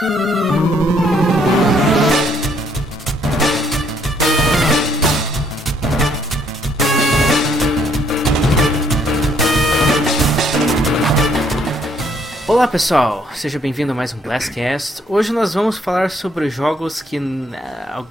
Olá pessoal, seja bem-vindo a mais um Blastcast. Hoje nós vamos falar sobre jogos que uh,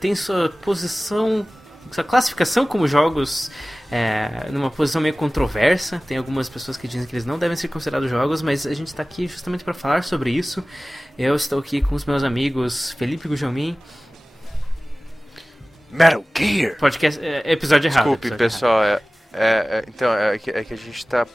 têm sua posição, sua classificação como jogos é, numa posição meio controversa. Tem algumas pessoas que dizem que eles não devem ser considerados jogos, mas a gente está aqui justamente para falar sobre isso. Eu estou aqui com os meus amigos Felipe Gujalmin. Metal Gear! Podcast, é, episódio errado. Desculpe, episódio pessoal. Errado. É, é, então, é que, é que a gente está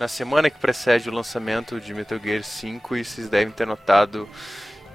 na semana que precede o lançamento de Metal Gear 5 e vocês devem ter notado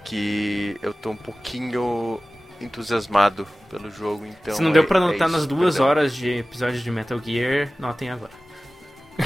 que eu tô um pouquinho entusiasmado pelo jogo, então... Se não deu é, pra é notar isso, nas duas perdão. horas de episódio de Metal Gear, notem agora.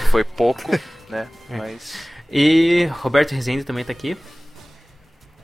Foi pouco, né? É. Mas... E Roberto Rezende também tá aqui.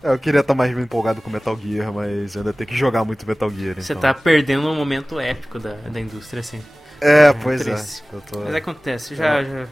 É, Eu queria estar mais empolgado com Metal Gear, mas ainda tem que jogar muito Metal Gear. Você então. tá perdendo um momento épico da, da indústria, assim. É, pois triste. é. Eu tô... Mas acontece, já, É. já,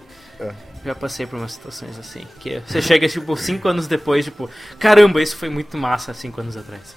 É. já passei por umas situações assim. Que você chega, tipo, cinco anos depois, tipo, caramba, isso foi muito massa cinco anos atrás.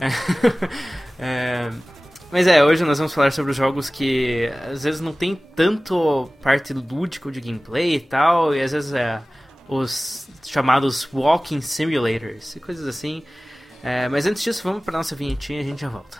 É, mas é, hoje nós vamos falar sobre os jogos que às vezes não tem tanto parte lúdico de gameplay e tal, e às vezes é os chamados walking simulators e coisas assim. É, mas antes disso, vamos pra nossa vinhetinha e a gente já volta.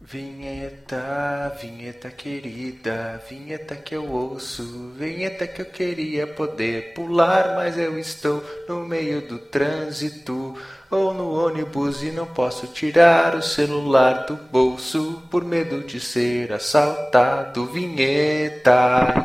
Vinheta, vinheta querida, vinheta que eu ouço, vinheta que eu queria poder pular, mas eu estou no meio do trânsito ou no ônibus e não posso tirar o celular do bolso por medo de ser assaltado. Vinheta.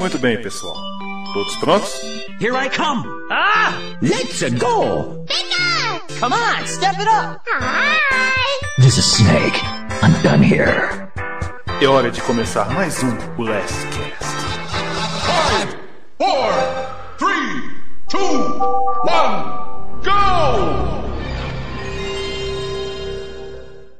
Muito bem, pessoal. Todos prontos? Here I come! Ah! Let's go! Come on, step it up! This is Snake. I'm done here. É hora de começar mais um Blastcast. Five, four, three, two, one, go!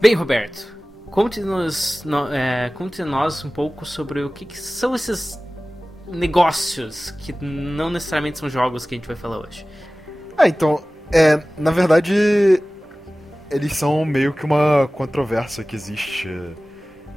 Bem, Roberto, conte-nos no, é, conte nós um pouco sobre o que, que são esses negócios que não necessariamente são jogos que a gente vai falar hoje. Ah, então, é, na verdade, eles são meio que uma controvérsia que existe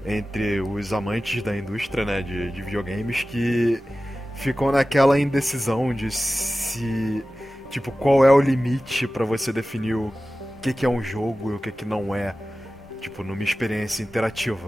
entre os amantes da indústria, né, de, de videogames que ficam naquela indecisão de se, tipo, qual é o limite pra você definir o que, que é um jogo e o que, que não é, tipo, numa experiência interativa.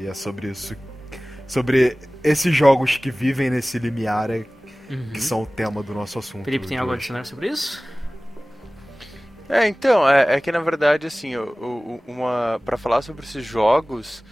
E é sobre isso, sobre esses jogos que vivem nesse limiar é, que são o tema do nosso assunto. Felipe, tem algo a adicionar sobre isso? É, então, é, é que na verdade, assim, o- o- uma para falar sobre esses jogos,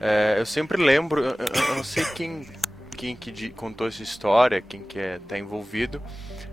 é, eu sempre lembro, eu, eu- não sei quem, quem que contou essa história, quem que é, tá envolvido,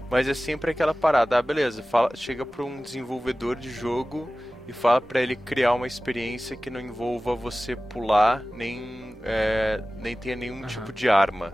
mas é sempre aquela parada, ah, beleza, fala, chega para um desenvolvedor de jogo e fala para ele criar uma experiência que não envolva você pular, nem, é, nem tenha nenhum Aham. tipo de arma.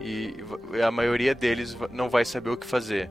E a maioria deles não vai saber o que fazer.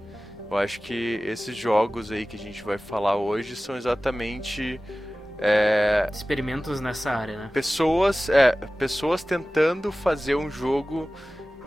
Eu acho que esses jogos aí que a gente vai falar hoje são exatamente é, Experimentos nessa área, né? pessoas, é, pessoas tentando fazer um jogo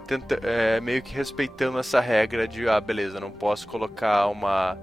tenta, é, meio que respeitando essa regra de ah, beleza, não posso colocar uma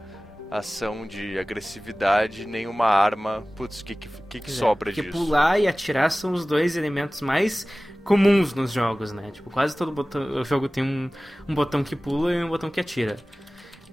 ação de agressividade nem uma arma. Putz, o que, que, que, que É, sobra porque disso? pular e atirar são os dois elementos mais comuns nos jogos, né? Tipo, quase todo botão, o jogo tem um, um botão que pula e um botão que atira.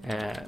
É,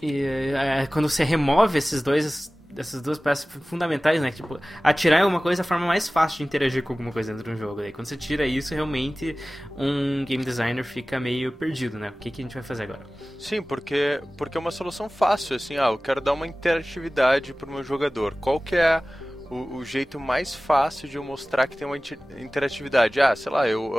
e é, quando você remove esses dois essas duas peças fundamentais, né? Tipo, atirar é uma coisa, a forma mais fácil de interagir com alguma coisa dentro de um jogo. Daí quando você tira isso, realmente um game designer fica meio perdido, né? O que, que a gente vai fazer agora? Sim, porque, porque é uma solução fácil, assim, ah, eu quero dar uma interatividade pro meu jogador. Qual que é o, o jeito mais fácil de eu mostrar que tem uma inter- interatividade? Ah, sei lá, eu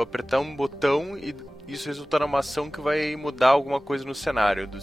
apertar um botão e isso resultar numa ação que vai mudar alguma coisa no cenário. Do,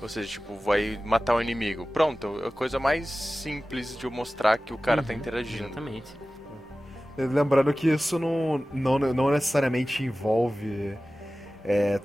ou seja, tipo, vai matar um inimigo. Pronto, é a coisa mais simples de eu mostrar que o cara tá Uhum, interagindo. Exatamente. Lembrando que isso não, não, não necessariamente envolve é,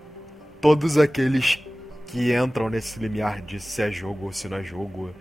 todos aqueles que entram nesse limiar de se é jogo ou se não é jogo.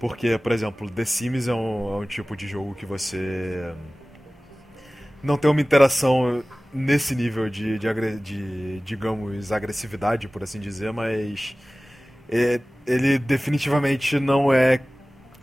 Porque, por exemplo, The Sims é um, é um tipo de jogo que você não tem uma interação nesse nível de, de, de, digamos, agressividade, por assim dizer, mas ele definitivamente não é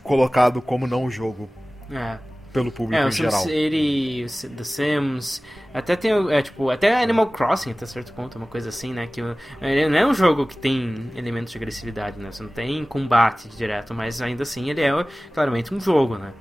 colocado como não jogo É. pelo público É, em geral. SimCity, o Si- The Sims, até tem, é, tipo, até Animal Crossing até certo ponto, uma coisa assim, né, que ele não é um jogo que tem elementos de agressividade, né, você não tem combate direto, mas ainda assim ele é claramente um jogo, né.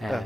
É, É.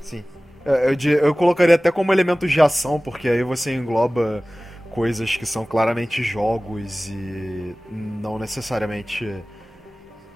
Sim. É, Eu, eu colocaria até como elementos de ação, porque aí você engloba coisas que são claramente jogos e não necessariamente.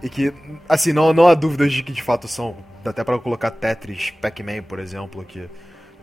E que, assim, não, não há dúvidas de que de fato são. Dá até pra colocar Tetris, Pac-Man, por exemplo, que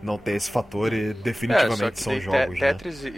não tem esse fator e É, definitivamente que são daí Te- jogos, né? Tetris e,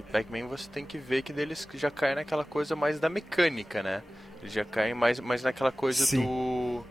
e Pac-Man você tem que ver que deles já caem naquela coisa mais da mecânica, né? Eles já caem mais, mais naquela coisa Sim. do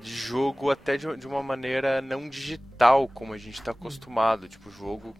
de jogo até de, de uma maneira não digital como a gente está acostumado, tipo jogo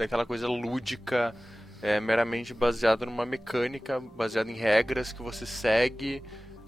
daquela coisa lúdica, é, meramente baseado numa mecânica, baseado em regras que você segue,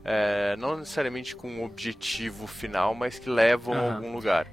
é, não necessariamente com um objetivo final, mas que levam a Aham. algum lugar.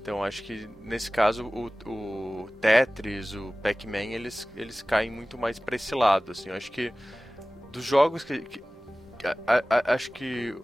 Então acho que nesse caso o, o Tetris, o Pac-Man, eles, eles caem muito mais para esse lado. Assim, eu acho que dos jogos que, que- a- a- acho que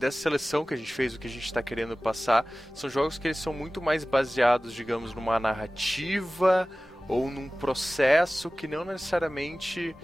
dessa seleção que a gente fez, o que a gente está querendo passar, são jogos que eles são muito mais baseados, digamos, numa narrativa ou num processo que não necessariamente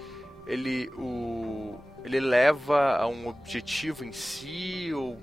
ele o ele leva a um objetivo em si ou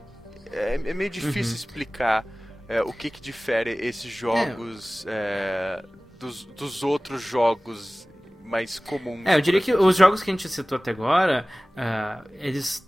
é, é meio difícil Uhum. explicar é, o que que difere esses jogos é, dos, dos outros jogos mais comuns. É, eu diria que assim os jogos que a gente citou até agora, ah, eles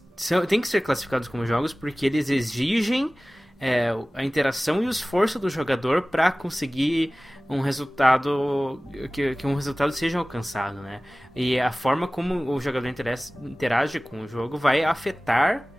têm que ser classificados como jogos porque eles exigem é, a interação e o esforço do jogador para conseguir um resultado que, que um resultado seja alcançado, né? E a forma como o jogador interage, interage com o jogo vai afetar,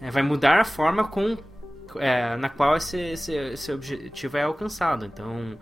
é, vai mudar a forma com é, na qual esse, esse, esse objetivo é alcançado. Então,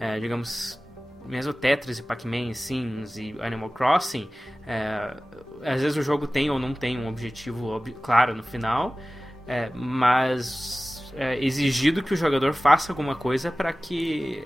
é, digamos, mesmo Tetris e Pac-Man, Sims e Animal Crossing, é, às vezes o jogo tem ou não tem um objetivo ob- claro no final, é, mas é exigido que o jogador faça alguma coisa para que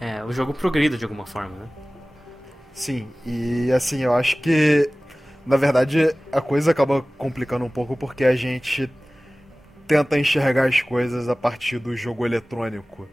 é, o jogo progrida de alguma forma, né? Sim, e assim, eu acho que na verdade a coisa acaba complicando um pouco porque a gente tenta enxergar as coisas a partir do jogo eletrônico.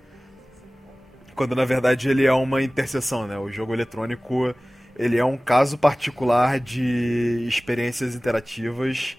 Quando na verdade ele é uma interseção, né? O jogo eletrônico ele é um caso particular de experiências interativas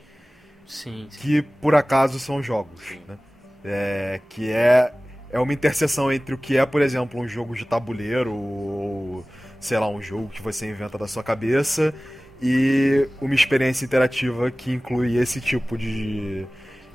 Sim, sim. que por acaso são jogos, né? É, que é é uma interseção entre o que é, por exemplo, um jogo de tabuleiro ou sei lá, um jogo que você inventa da sua cabeça e uma experiência interativa que inclui esse tipo de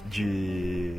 de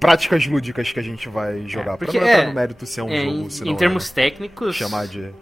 práticas lúdicas que a gente vai jogar. porque pra não entrar é- no mérito se é um É, jogo, em, se em não termos é, técnicos, chamar de,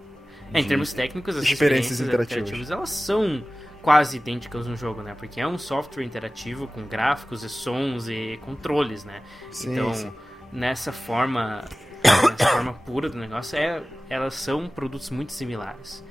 É, em termos técnicos, as experiências experiências, interativas. interativas. elas são quase idênticas no jogo, né? Porque é um software interativo com gráficos e sons e controles, né? Sim, então, sim. nessa forma, nessa forma pura do negócio, é, elas são produtos muito similares.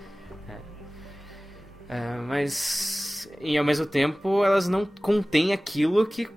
É. É, mas, e ao mesmo tempo, elas não contêm aquilo que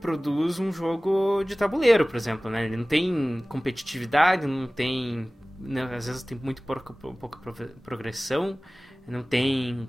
produz um jogo de tabuleiro, por exemplo, né? Ele não tem competitividade, não tem... né, às vezes tem muito pouca, pouca progressão, não tem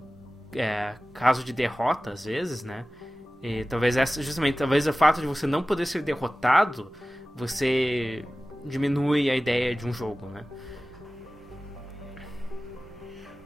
é, caso de derrota, às vezes, né? E talvez essa, justamente, talvez o fato de você não poder ser derrotado, você diminui a ideia de um jogo, né?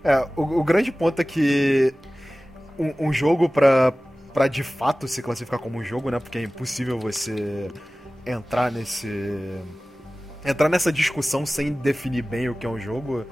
É, o, o grande ponto é que um, um jogo pra, pra de fato se classificar como um jogo, né? Porque é impossível você entrar nesse. Entrar nessa discussão sem definir bem o que é um jogo.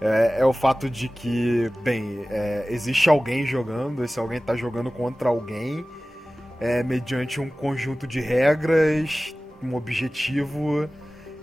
É, é o fato de que, bem, é, existe alguém jogando, esse alguém tá jogando contra alguém, é, mediante um conjunto de regras, um objetivo,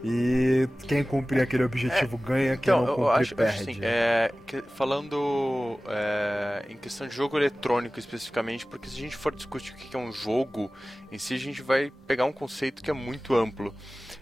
e quem cumprir aquele objetivo ganha, quem Então, não eu cumprir acho, perde. acho assim, é, que- falando é, em questão de jogo eletrônico especificamente, porque se a gente for discutir o que é um jogo em si, a gente vai pegar um conceito que é muito amplo.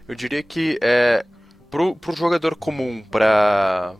Eu diria que é, pro, pro jogador comum, para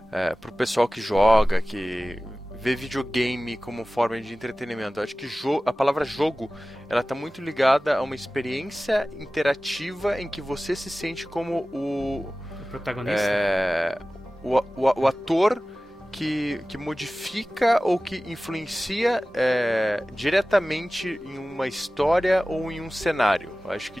é, pro pessoal que joga, que ver videogame como forma de entretenimento. Eu acho que a palavra jogo ela está muito ligada a uma experiência interativa em que você se sente como o, o protagonista, é, o, o, o, ator que, que modifica ou que influencia é, diretamente em uma história ou em um cenário. Eu acho que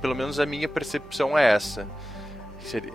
pelo menos a minha percepção é essa. Seria,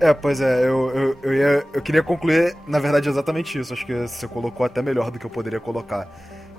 é, pois é, eu, eu, eu, ia, eu queria concluir, na verdade, exatamente isso. Acho que você colocou até melhor do que eu poderia colocar.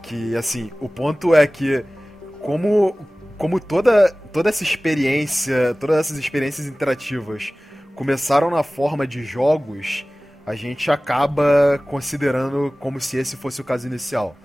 Que, assim, o ponto é que, como, como toda, toda essa experiência, todas essas experiências interativas começaram na forma de jogos, a gente acaba considerando como se esse fosse o caso inicial.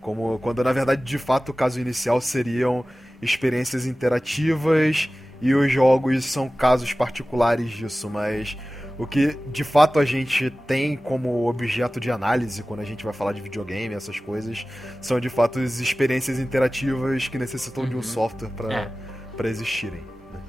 Como quando, na verdade, de fato, o caso inicial seriam experiências interativas e os jogos são casos particulares disso, mas o que de fato a gente tem como objeto de análise quando a gente vai falar de videogame, essas coisas, são de fato as experiências interativas que necessitam uhum. de um uhum. software para é. Pra existirem. Né?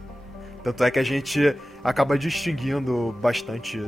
Tanto é que a gente acaba distinguindo bastante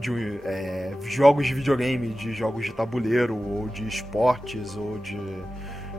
de é, jogos de videogame, de jogos de tabuleiro, ou de esportes, ou de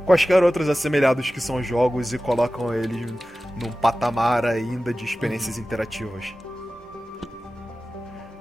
quaisquer outros assemelhados que são jogos e colocam eles num patamar ainda de experiências uhum. interativas.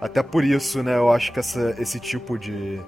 Até por isso, né, eu acho que essa, esse tipo de,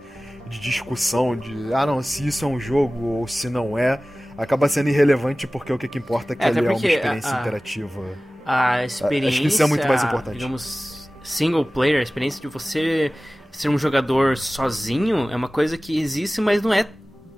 de discussão de, ah não, se isso é um jogo ou se não é, acaba sendo irrelevante porque o que, que importa é que é, ele é uma experiência a, interativa. A experiência, acho que isso é muito mais importante. Digamos, single player, a experiência de você ser um jogador sozinho é uma coisa que existe, mas não é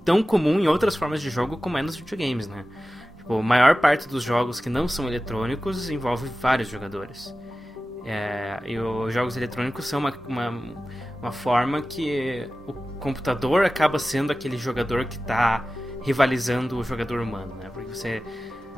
tão comum em outras formas de jogo como é nos videogames, né? Tipo, a maior parte dos jogos que não são eletrônicos envolve vários jogadores. É, e os jogos eletrônicos são uma, uma, uma, forma que o computador acaba sendo aquele jogador que está rivalizando o jogador humano, né? Porque você,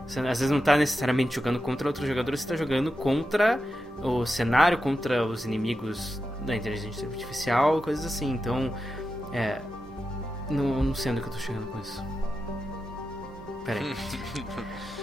você às vezes não está necessariamente jogando contra outro jogador, você está jogando contra o cenário, contra os inimigos da inteligência artificial, coisas assim. Então, é, não, não sei onde que eu tô chegando com isso. Pera aí.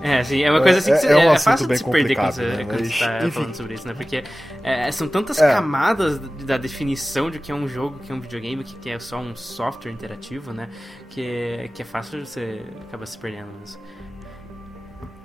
É, assim, é uma coisa assim que é, é, é, é fácil de se perder quando você, né? quando você tá Enfim. falando sobre isso, né? Porque é, são tantas é. camadas da definição de que é um jogo, que é um videogame, que é só um software interativo, né? Que, que é fácil você acabar se perdendo nisso.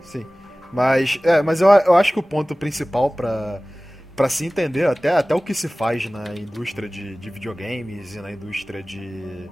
Sim. Mas, é, mas eu, eu acho que o ponto principal para para se entender até, até o que se faz na indústria de, de videogames e na indústria de.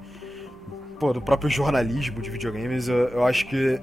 Pô, do próprio jornalismo de videogames, eu, eu acho que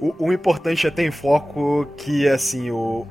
o, o, importante é ter em foco que, assim, o,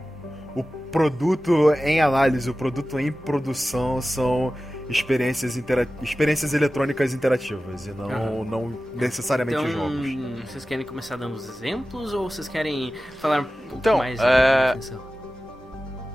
o produto em análise, o produto em produção são experiências, intera experiências eletrônicas interativas e não, uhum. não necessariamente então, jogos. Vocês querem começar dando os exemplos ou vocês querem falar um pouco então, mais? É...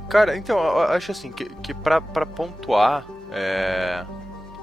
Cara, então, eu acho assim, que, que pra, pra pontuar é,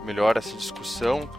melhor essa discussão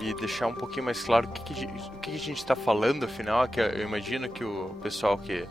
e deixar um pouquinho mais claro o que, que, o que a gente está falando, afinal, que eu imagino que o pessoal que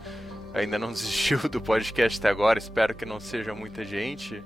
ainda não desistiu do podcast até agora, espero que não seja muita gente.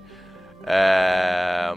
É...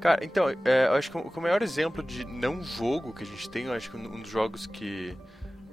Cara, então, é, eu acho que o maior exemplo de não jogo que a gente tem, eu acho que um dos jogos que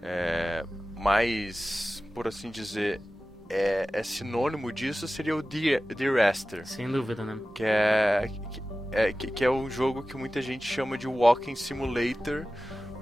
é mais, por assim dizer, é, é, sinônimo disso seria o The, The Rester. Sem dúvida, né? Que é, que, é, que, que é um jogo que muita gente chama de Walking Simulator,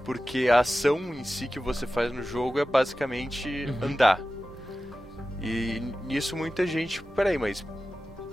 porque a ação em si que você faz no jogo é basicamente uhum. andar. E nisso muita gente, peraí, mas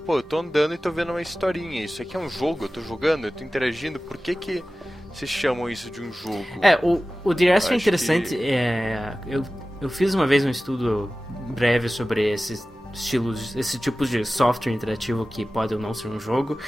pô, eu tô andando e tô vendo uma historinha. Isso aqui é um jogo, eu tô jogando, eu tô interagindo, por que que vocês chamam isso de um jogo? É, o, o The Rest é interessante. Que... É, eu eu fiz uma vez um estudo breve sobre esses estilos, esse tipo de software interativo que pode ou não ser um jogo.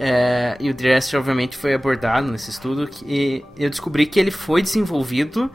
É, e o Dress obviamente foi abordado nesse estudo e eu descobri que ele foi desenvolvido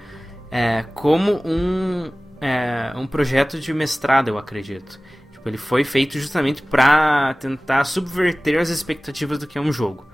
é, como um, é, um projeto de mestrado, eu acredito. Tipo, ele foi feito justamente para tentar subverter as expectativas do que é um jogo.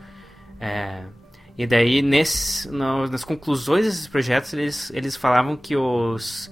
É, e daí, nesse, no, nas conclusões desses projetos, eles, eles falavam que os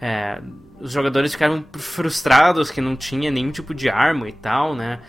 é, os jogadores ficaram frustrados que não tinha nenhum tipo de arma e tal, né?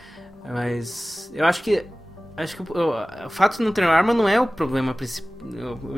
Mas eu acho que acho que o, o fato de não ter arma não é o problema principal,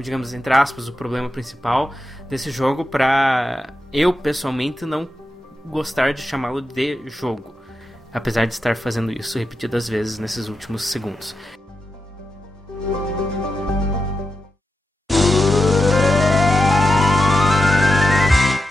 digamos entre aspas, o problema principal desse jogo para eu pessoalmente não gostar de chamá-lo de jogo, apesar de estar fazendo isso repetidas vezes nesses últimos segundos.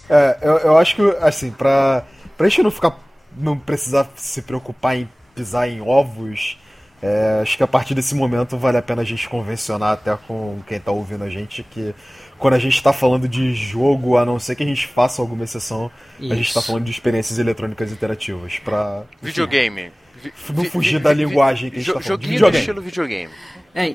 É, eu, eu acho que, assim, pra, pra gente não ficar. não precisar se preocupar em pisar em ovos, é, acho que a partir desse momento vale a pena a gente convencionar até com quem tá ouvindo a gente que quando a gente tá falando de jogo, a não ser que a gente faça alguma exceção, a gente tá Isso. falando de experiências eletrônicas interativas. Pra. enfim, Videogame. Vi- Não fugir vi- da vi- linguagem que a gente jo- tá falando. Joguinho videogame. estilo videogame. É,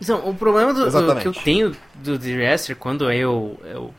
então, o problema do, do- que eu tenho do The Rester, quando eu, eu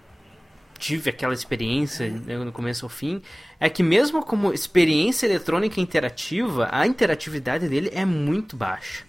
tive aquela experiência né, no começo ao fim, é que mesmo como experiência eletrônica interativa, a interatividade dele é muito baixa.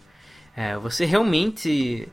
É, você realmente...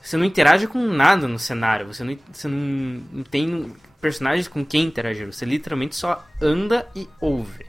Você não interage com nada no cenário, você não, você não, não tem personagens com quem interagir, você literalmente só anda e ouve.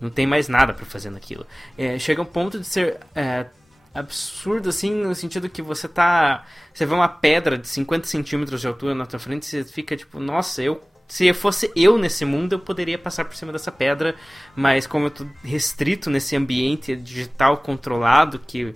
Não tem mais nada pra fazer naquilo. É, chega um ponto de ser é, absurdo, assim, no sentido que você tá. Você vê uma pedra de 50 centímetros de altura na tua frente e você fica tipo, nossa, eu. Se fosse eu nesse mundo, eu poderia passar por cima dessa pedra, mas como eu tô restrito nesse ambiente digital controlado, que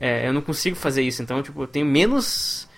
é, eu não consigo fazer isso. Então, tipo, eu tenho menos.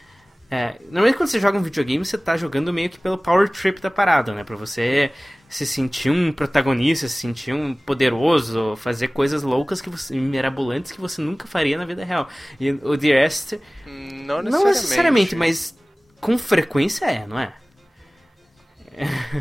É, normalmente quando você joga um videogame, você tá jogando meio que pelo power trip da parada, né? Pra você se sentir um protagonista, se sentir um poderoso, fazer coisas loucas que você, mirabolantes que você nunca faria na vida real. E o The Rest, Não necessariamente. não necessariamente, mas com frequência é, não é?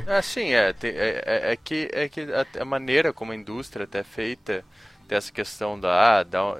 Ah, sim, é, é, é- é que, é que a, maneira como a indústria até é feita, tem essa questão da, da,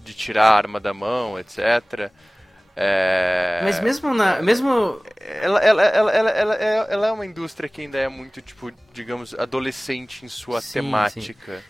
de tirar a arma da mão, etc. É, Mas mesmo na. Mesmo. ela, ela, ela, ela, ela, é, ela é uma indústria que ainda é muito, tipo, digamos, adolescente em sua Sim, temática,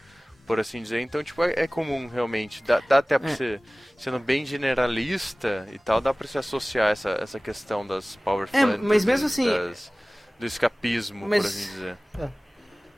por assim dizer. Então, tipo, é, é comum realmente. Dá, dá até pra É. você, sendo bem generalista e tal, dá pra se associar essa, essa questão das power É, mas mesmo assim- das- do escapismo, Mas- por assim dizer.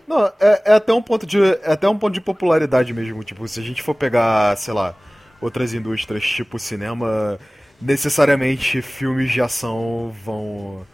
Não, é, é até um ponto de. É até um ponto de popularidade mesmo. Tipo, se a gente for pegar, sei lá, outras indústrias, tipo cinema, necessariamente filmes de ação vão.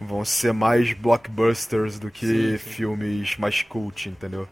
vão ser mais blockbusters do que Sim, sim. filmes mais cult, entendeu?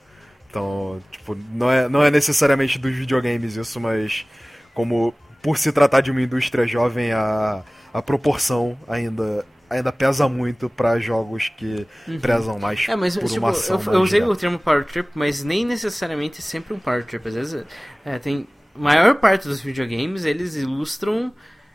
Então, tipo, não é, não é necessariamente dos videogames isso, mas como por se tratar de uma indústria jovem, a, a proporção ainda, ainda pesa muito para jogos que prezam mais É, mas por tipo, uma ação eu, eu usei direta. o termo power trip, mas nem necessariamente sempre um power trip. Às vezes, é, tem. Maior parte dos videogames eles ilustram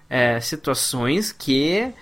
é, situações que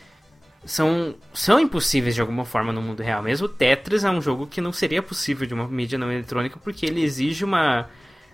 são, são impossíveis de alguma forma no mundo real. Mesmo Tetris é um jogo que não seria possível de uma mídia não eletrônica porque ele exige uma,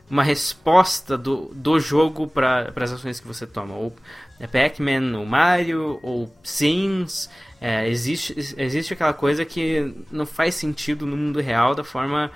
uma resposta do, do jogo para as ações que você toma. Ou é Pac-Man, ou Mario, ou Sims. É, existe, existe aquela coisa que não faz sentido no mundo real da forma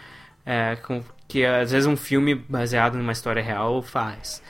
é, com, que às vezes um filme baseado numa história real faz.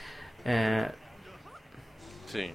É, Sim.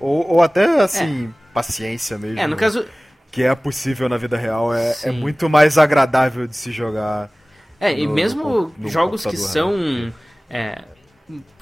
Ou, ou até, assim, paciência mesmo. é, no caso, Que é possível na vida real. É, é muito mais agradável de se jogar. É, e no- mesmo no- no jogos que são. né? é,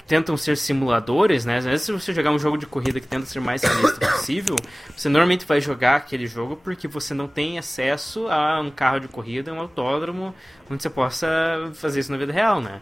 tentam ser simuladores, né? Às vezes, se você jogar um jogo de corrida que tenta ser mais realista possível, você normalmente vai jogar aquele jogo porque você não tem acesso a um carro de corrida, um autódromo, onde você possa fazer isso na vida real, né?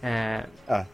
É, Ah,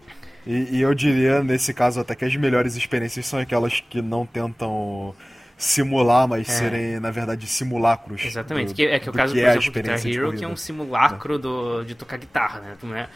e, e eu diria, nesse caso, até que as melhores experiências são aquelas que não tentam simular, mas É. serem, na verdade, simulacros. exatamente. do- que é que é o caso, que por é exemplo, do Guitar Hero, que é um simulacro do, de tocar guitarra, né? Não é,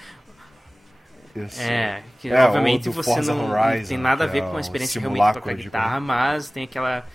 Isso. É, que É, obviamente você não, não Horizon, tem nada a ver é com a experiência realmente de tocar guitarra, mas tem aquela.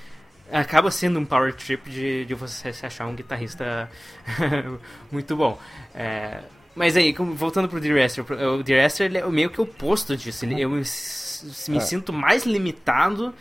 Acaba sendo um power trip de, de você se achar um guitarrista muito bom. É, mas aí, como- voltando pro The Rester, o The Rester ele é meio que o oposto disso. Ele, eu me, me É. sinto mais limitado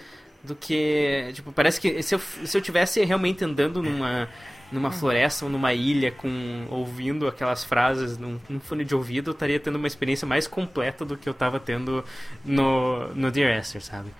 do que. Tipo, parece que se eu, se eu tivesse realmente andando numa, numa floresta ou numa ilha com ouvindo aquelas frases num, num fone de ouvido, eu estaria tendo uma experiência mais completa do que eu tava tendo no, no The Rester, sabe?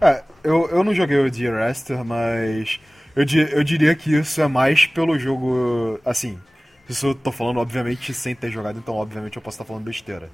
É, eu, eu não joguei o The Arrester, mas eu, di- eu diria que isso é mais pelo jogo. Assim, isso eu tô falando, obviamente, sem ter jogado, então, obviamente, eu posso estar falando besteira.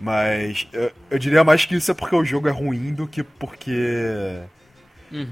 Mas eu, eu diria mais que isso é porque o jogo é ruim do que porque.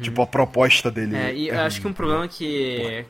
Tipo, a proposta dele. É, e eu acho que um problema que.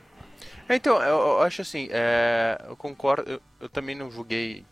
É, Então, eu, eu acho assim, é, eu concordo, eu, eu também não joguei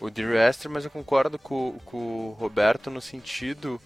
o The Rester, mas eu concordo com, com o Roberto no sentido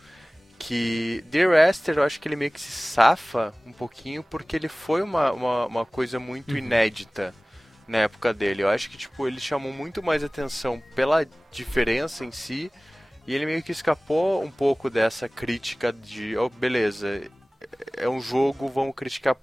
que Dear Esther, eu acho que ele meio que se safa um pouquinho porque ele foi uma, uma, uma coisa muito uhum. inédita na época dele. Eu acho que tipo ele chamou muito mais atenção pela diferença em si e ele meio que escapou um pouco dessa crítica de, oh, beleza, é um jogo, vamos criticar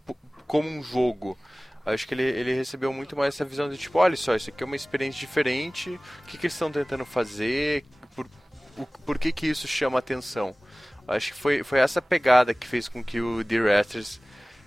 como um jogo. Acho que ele, ele recebeu muito mais essa visão de tipo, olha só, isso aqui é uma experiência diferente, o que, que eles estão tentando fazer, por, por, por que, que isso chama atenção. Acho que foi, foi essa pegada que fez com que o Dear Esther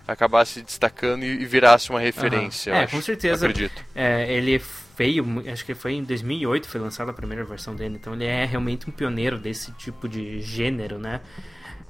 acabasse destacando e, e virasse uma referência. Uhum. É, acho, com certeza. Acredito. É, ele veio, acho que foi em 2008 foi lançada a primeira versão dele, então ele é realmente um pioneiro desse tipo de gênero, né?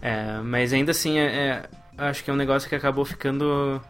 É, mas ainda assim, é, é acho que é um negócio que acabou ficando.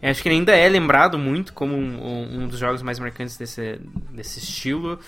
É, acho que ele ainda é lembrado muito como um, um dos jogos mais marcantes desse, desse estilo,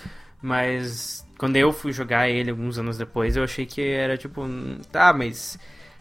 mas quando eu fui jogar ele alguns anos depois, eu achei que era tipo, tá, mas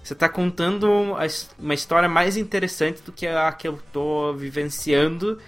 você tá contando uma história mais interessante do que a que eu tô vivenciando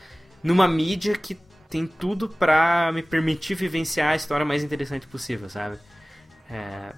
numa mídia que tem tudo pra me permitir vivenciar a história mais interessante possível, sabe? É...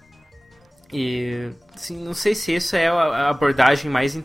E, assim, não sei se isso é a abordagem mais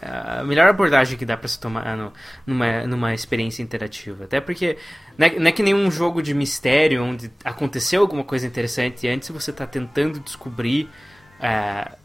a melhor abordagem que dá para se tomar no, numa, numa experiência interativa. Até porque não é, não é, que nenhum jogo de mistério onde aconteceu alguma coisa interessante e antes você está tentando descobrir. É,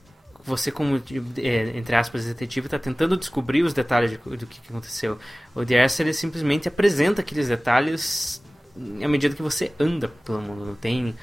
você, como, é, entre aspas, detetive, está tentando descobrir os detalhes de, do que, aconteceu. O DS ele simplesmente apresenta aqueles detalhes à medida que você anda pelo mundo. Não tem.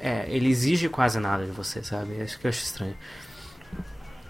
É, ele exige quase nada de você, sabe? Acho que eu acho estranho.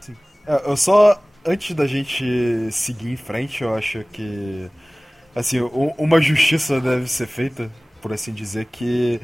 Sim. É, eu só antes da gente seguir em frente, eu acho que assim, uma justiça deve ser feita, por assim dizer, que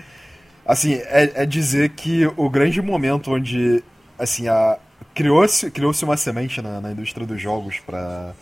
assim, é, é dizer que o grande momento onde assim, a criou-se criou-se uma semente na, na indústria dos jogos para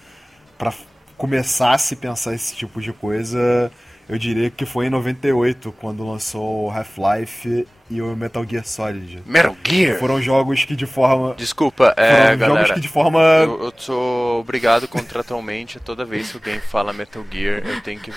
para começar a se pensar esse tipo de coisa, eu diria que foi em 98, quando lançou Half-Life e o Metal Gear Solid. Metal Gear? Foram jogos que de forma. Desculpa, é, foram galera. jogos que de forma. Eu, eu sou obrigado contratualmente, toda vez que alguém fala Metal Gear, eu tenho que,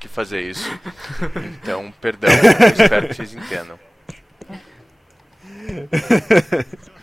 que fazer isso. Então, perdão, espero que vocês entendam.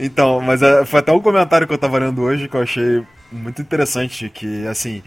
então, mas é, foi até um comentário que eu tava lendo hoje que eu achei muito interessante, que assim.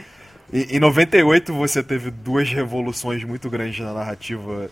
Em 98 você teve duas revoluções muito grandes na narrativa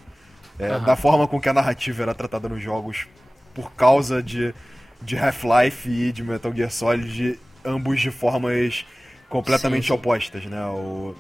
é, uhum. da forma com que a narrativa era tratada nos jogos por causa de, de Half-Life e de Metal Gear Solid, ambos de formas completamente sim, sim. opostas, né? O,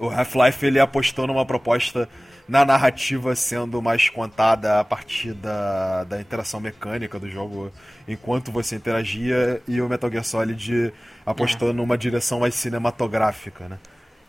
o Half-Life ele apostou numa proposta na narrativa sendo mais contada a partir da, da interação mecânica do jogo enquanto você interagia e o Metal Gear Solid apostou é. numa direção mais cinematográfica, né?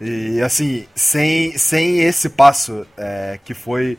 E assim, sem, sem esse passo é, que foi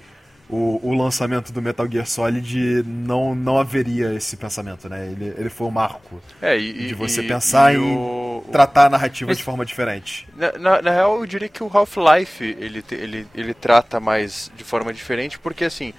o, o lançamento do Metal Gear Solid, não, não haveria esse pensamento, né? Ele, ele foi o um marco é, e, de você e, pensar e em o... tratar a narrativa de forma diferente. Na, na, na, real, eu diria que o Half-Life ele, ele, ele trata mais de forma diferente, porque assim,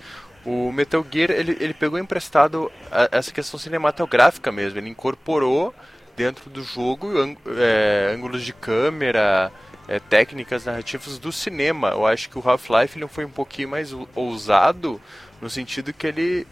o Metal Gear ele, ele pegou emprestado a, essa questão cinematográfica mesmo, ele incorporou dentro do jogo é, ângulos de câmera é, técnicas narrativas do cinema. Eu acho que o Half-Life ele foi um pouquinho mais ousado no sentido que ele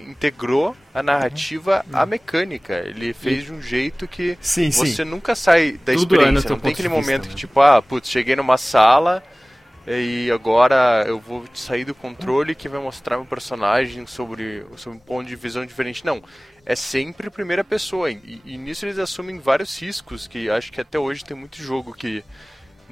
integrou a narrativa uhum. à mecânica. Ele fez de um jeito que sim, você sim. nunca sai da Tudo experiência. Não tem aquele momento que, tipo, ah, putz, cheguei numa sala e agora eu vou sair do controle que vai mostrar meu personagem sobre, sobre um ponto de visão diferente. Não. É sempre primeira pessoa. E, e nisso eles assumem vários riscos que acho que até hoje tem muito jogo que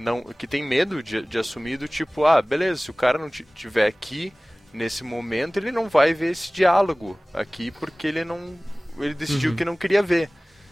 não que tem medo de, de assumir do tipo, ah, beleza, se o cara não tiver aqui nesse momento, ele não vai ver esse diálogo aqui porque ele não ele decidiu uhum. que não queria ver.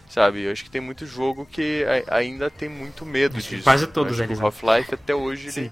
Sabe? Eu acho que tem muito jogo que ainda tem muito medo acho disso. Quase todos eles. O né? Half-Life até hoje Sim. Ele...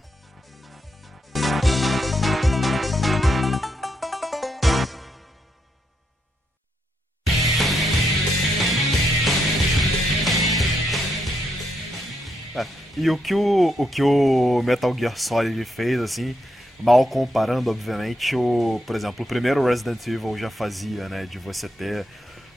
E o que o, o que o Metal Gear Solid fez, assim, mal comparando, obviamente, o, por exemplo, o primeiro Resident Evil já fazia, né, de você ter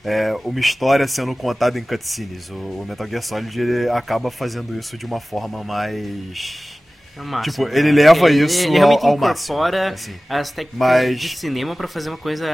é, uma história sendo contada em cutscenes. O, o Metal Gear Solid ele acaba fazendo isso de uma forma mais é máximo, tipo, ele leva ele, isso ele ao, ao incorpora máximo, assim. as técnicas Mas... de cinema para fazer uma coisa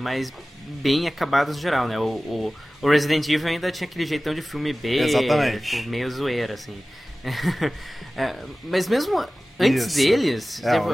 mais bem acabadas no geral, né? O, o, o Resident Evil ainda tinha aquele jeitão de filme B, Exatamente. tipo, meio zoeira, assim. É, mas mesmo antes Isso. deles, É, tipo,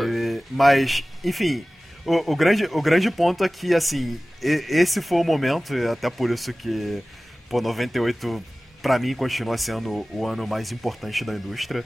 mas, enfim, o, o grande, o grande ponto é que, assim, esse foi o momento, e até por isso que, pô, 98 pra mim continua sendo o ano mais importante da indústria.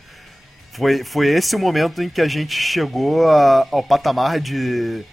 Foi, foi esse o momento em que a gente chegou a- ao patamar de,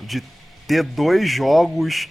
de ter dois jogos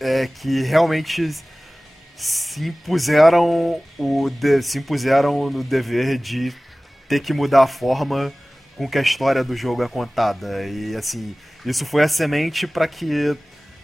é, que realmente se impuseram o de- se impuseram no dever de ter que mudar a forma com que a história do jogo é contada. E assim isso foi a semente para que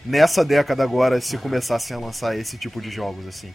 nessa década agora se começassem a lançar esse tipo de jogos assim.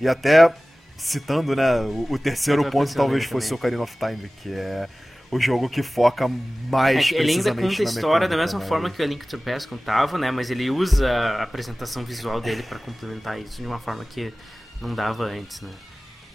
E até citando né o, o terceiro ponto talvez fosse o. Ocarina of Time que é o jogo que foca mais É que ele ainda conta a na história da mesma né? forma que o Link to the Past contava, né? Mas ele usa a apresentação visual dele pra complementar isso de uma forma que não dava antes, né?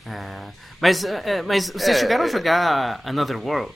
É, mas, é, mas vocês É, chegaram a é- jogar Another World?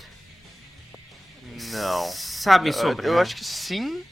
Não. Sabem sobre, eu né? acho que sim,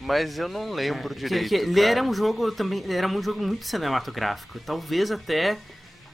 mas eu não lembro É, que- direito. que ele cara. era um jogo também, ele era um jogo muito cinematográfico. Talvez até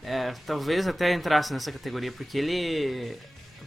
é, talvez até entrasse nessa categoria porque ele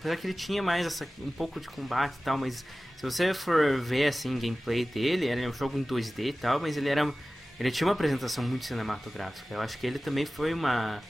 apesar que ele tinha mais essa, um pouco de combate e tal, mas se você for ver assim gameplay dele, era um jogo em 2D e tal, mas ele era ele tinha uma apresentação muito cinematográfica. Eu acho que ele também foi uma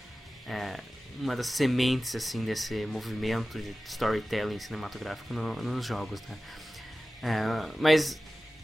é, uma das sementes assim desse movimento de storytelling cinematográfico no- nos jogos, né? É, mas,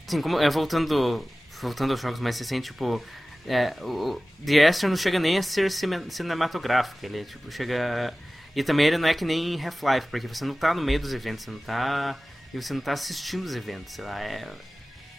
assim, como, é, voltando, voltando aos jogos mais recentes, tipo, é, o The Asher não chega nem a ser cine- cinematográfico, ele, tipo, chega... E também ele não é que nem Half-Life, porque você não tá no meio dos eventos, você não tá... E você não tá assistindo os eventos, sei lá, é...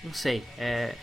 Não sei, é...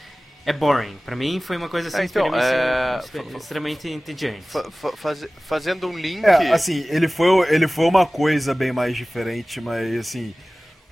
É boring. Pra mim foi uma coisa assim, É, então, extremamente, é, extremamente entediante. Fa- fa- faze- fazendo um link. É, assim, ele foi, ele foi uma coisa bem mais diferente, mas assim,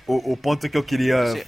o, o ponto que eu queria Sim.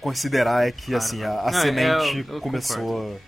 considerar é que Claro. assim, a, a Não, é, semente eu- eu começou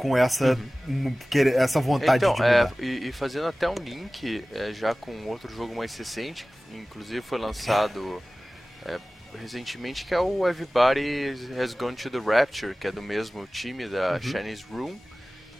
com essa, um, querer- essa vontade Então, de é, mudar. e, e fazendo até um link é, já com outro jogo mais recente, inclusive foi lançado é, recentemente, que é o Everybody Has Gone to the Rapture, que é do mesmo time da Chinese Room,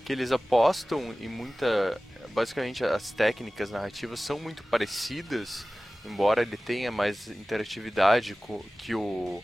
que eles apostam em muita. Basicamente, as técnicas narrativas são muito parecidas, embora ele tenha mais interatividade que o,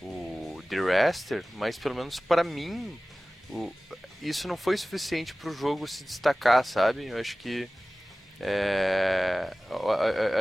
o The Raster, mas pelo menos para mim, o, isso não foi suficiente para o jogo se destacar, sabe? Eu acho que é,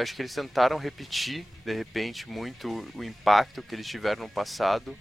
acho que eles tentaram repetir de repente muito o impacto que eles tiveram no passado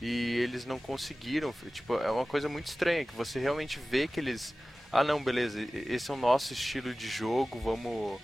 e eles não conseguiram. Tipo, é uma coisa muito estranha que você realmente vê que eles, ah não, beleza, esse é o nosso estilo de jogo, vamos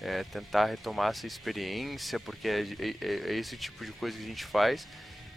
é, tentar retomar essa experiência porque é, é- é esse tipo de coisa que a gente faz.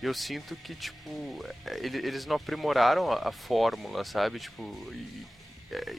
Eu sinto que tipo é, ele- eles não aprimoraram a, a fórmula, sabe? Tipo e, é,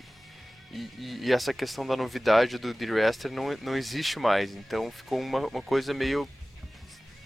e, e- e essa questão da novidade do The Raster não, não existe mais. Então ficou uma, uma coisa meio.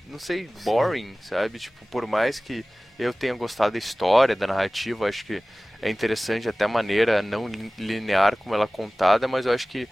Não sei, boring, sabe? Tipo, por mais que eu tenha gostado da história, da narrativa, acho que é interessante até a maneira não lin- linear como ela é contada, mas eu acho que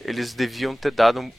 eles deviam ter dado. um-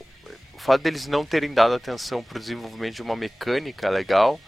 O fato deles não terem dado atenção pro desenvolvimento de uma mecânica legal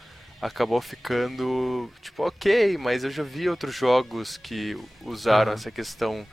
acabou ficando tipo, ok, mas eu já vi outros jogos que usaram Aham. essa questão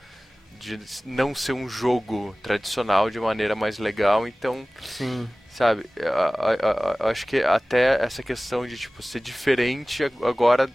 de não ser um jogo tradicional de maneira mais legal, então, Sim. sabe, a- a- a- a- acho que até essa questão de tipo ser diferente ag- agora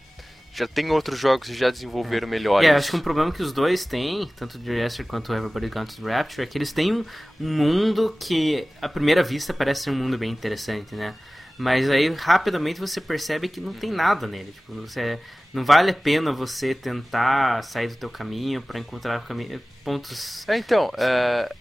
já tem outros jogos que já desenvolveram melhores. É, acho que um problema que os dois têm, tanto o Jurassic quanto o Everybody Gone to the Rapture, é que eles têm um, um mundo que, à primeira vista, parece ser um mundo bem interessante, né? Mas aí, rapidamente, você percebe que não tem nada nele. Tipo, você, não vale a pena você tentar sair do teu caminho para encontrar caminho, pontos... É, então, é,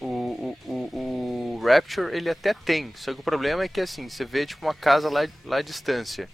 o, o, o, Rapture ele até tem, só que o problema é que assim, você vê tipo uma casa lá, lá à distância.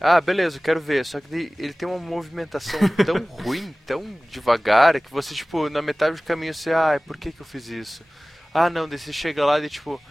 Ah, beleza, eu quero ver, só que ele tem uma movimentação tão ruim, tão devagar, que você, tipo, na metade do caminho você, ah, por que que eu fiz isso? Ah, não, daí você chega lá e tipo,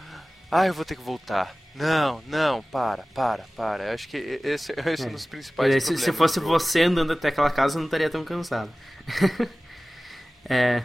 ah, eu vou ter que voltar. Não, não, para, para, para. Eu acho que esse, esse é um dos principais Se, se problemas fosse você andando até aquela casa, eu não estaria tão cansado. é...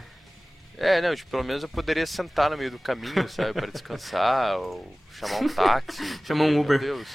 É, não, tipo, pelo menos eu poderia sentar no meio do caminho, sabe, para descansar, ou chamar um táxi. Chamar um Meu Uber. Deus.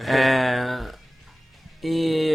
É... E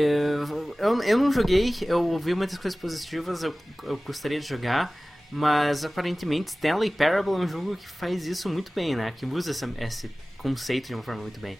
eu, eu não joguei, eu ouvi muitas coisas positivas, eu, eu gostaria de jogar, mas aparentemente Stanley Parable é um jogo que faz isso muito bem, né? Que usa esse, esse conceito de uma forma muito bem.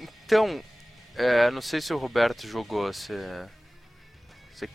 Então, é, não sei se o Roberto jogou, se, se,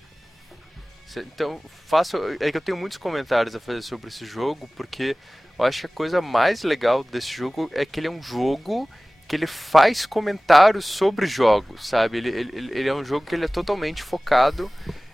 se, então, faço, é que eu tenho muitos comentários a fazer sobre esse jogo, porque eu acho que a coisa mais legal desse jogo é que ele é um jogo que ele faz comentários sobre jogos, sabe? Ele, ele, ele é um jogo que ele é totalmente focado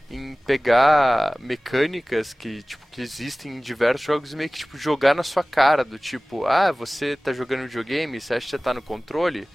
em pegar mecânicas que, tipo, que existem em diversos jogos e meio que tipo, jogar na sua cara, do tipo, ah, você tá jogando videogame, você acha que você tá no controle?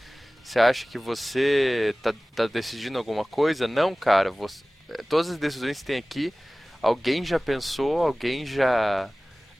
Você acha que você tá, tá decidindo alguma coisa? Não, cara, você, eh, todas as decisões que tem aqui, alguém já pensou, alguém já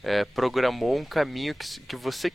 é, programou um caminho que, que você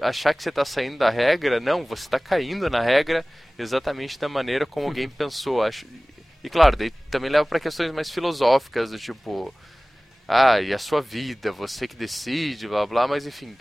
achar que você está saindo da regra, não, você está caindo na regra exatamente da maneira como alguém pensou. Acho, e claro, daí também leva para questões mais filosóficas, do tipo, ah, e a sua vida, você que decide, blá blá, mas enfim,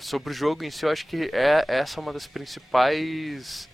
sobre o jogo em si, eu acho que é essa é uma das principais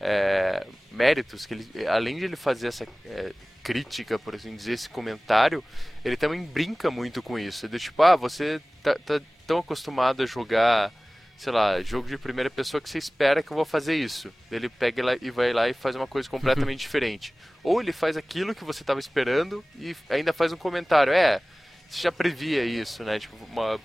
é, méritos que ele, além de ele fazer essa é, crítica, por assim dizer, esse comentário, ele também brinca muito com isso. Do tipo, ah, você tá, tá tão acostumado a jogar sei lá, jogo de primeira pessoa que você espera que eu vou fazer isso. Ele pega e vai lá e faz uma coisa completamente diferente. Ou ele faz aquilo que você estava esperando e ainda faz um comentário. É, você já previa isso, né? Tipo, uma,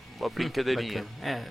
uma brincadeirinha. é.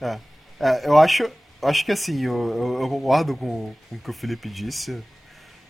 é. É, eu acho, acho que assim, eu, eu, eu concordo com, com o que o Felipe disse.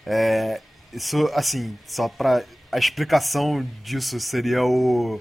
É, isso, assim, só pra. A explicação disso seria o,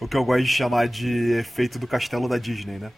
o que eu gosto de chamar de efeito do castelo da Disney, né?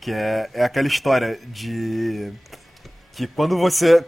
Que é, é aquela história de. Que quando você.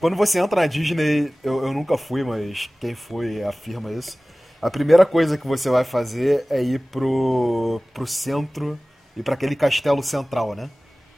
Quando você entra na Disney, eu, eu nunca fui, mas quem foi afirma isso. A primeira coisa que você vai fazer é ir pro, pro centro e para aquele castelo central, né?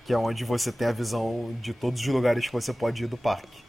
Que é onde você tem a visão de todos os lugares que você pode ir do parque.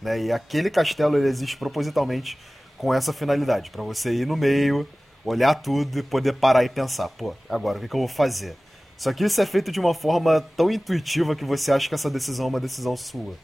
Né? E aquele castelo ele existe propositalmente com essa finalidade, para você ir no meio, olhar tudo e poder parar e pensar, pô, agora o que, que eu vou fazer? Só que isso é feito de uma forma tão intuitiva que você acha que essa decisão é uma decisão sua.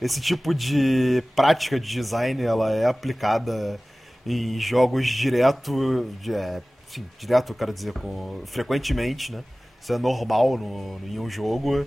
Esse tipo de prática de design ela é aplicada em jogos direto, é, sim, direto, eu quero dizer, com, frequentemente, né? Isso é normal no, em um jogo.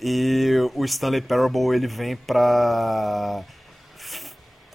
E o Stanley Parable ele vem pra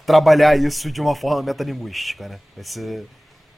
trabalhar isso de uma forma metalinguística, né? Esse,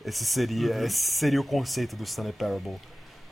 esse seria uhum. esse seria o conceito do Stanley Parable.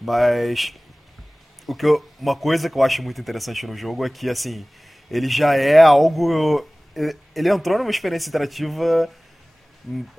Mas o que eu, uma coisa que eu acho muito interessante no jogo é que, assim, ele já é algo. Ele entrou numa experiência interativa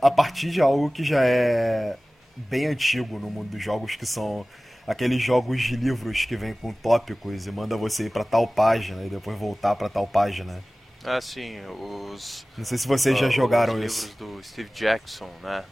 a partir de algo que já é bem antigo no mundo dos jogos, que são aqueles jogos de livros que vêm com tópicos e manda você ir para tal página e depois voltar para tal página. Ah, sim, os. Não sei se vocês uh, já jogaram os isso. livros do Steve Jackson, né?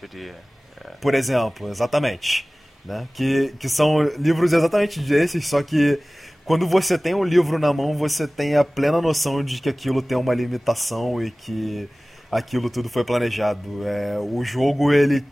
Seria. É... Por exemplo, exatamente né? Que, que são livros exatamente desses, só que quando você tem um livro na mão, você tem a plena noção de que aquilo tem uma limitação e que aquilo tudo foi planejado. É, o jogo, ele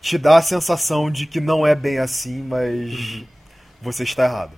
te dá a sensação de que não é bem assim, mas uhum. você está errado.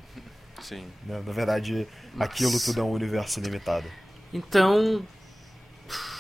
Sim. Na, né? na verdade, Nossa. aquilo tudo é um universo limitado. Então.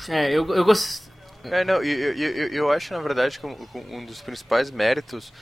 É, eu, eu gosto. É, não, eu, eu, eu acho, na verdade, que um dos principais méritos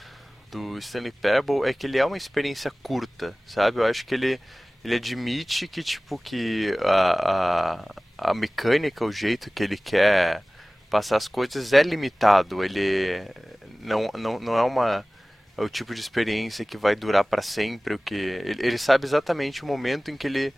do Stanley Parable é que ele é uma experiência curta, sabe? Eu acho que ele, ele admite que, tipo, que a, a, a mecânica, o jeito que ele quer passar as coisas é limitado. Ele não, não, não é uma é o tipo de experiência que vai durar para sempre. O que ele, ele, sabe exatamente o momento em que ele,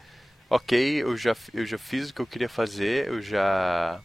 ok, eu já, eu já fiz o que eu queria fazer, eu já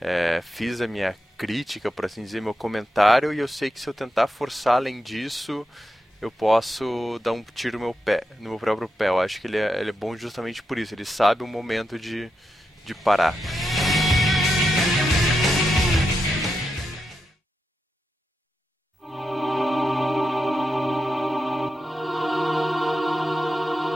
é, fiz a minha crítica, por assim dizer, meu comentário, e eu sei que se eu tentar forçar além disso, eu posso dar um tiro no meu pé, no meu próprio pé. Eu acho que ele é, ele é bom justamente por isso. Ele sabe o momento de, de parar.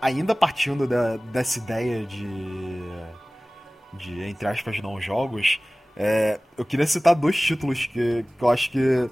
Ainda partindo da, dessa ideia de de, entre aspas, não jogos, é, eu queria citar dois títulos que, que eu acho que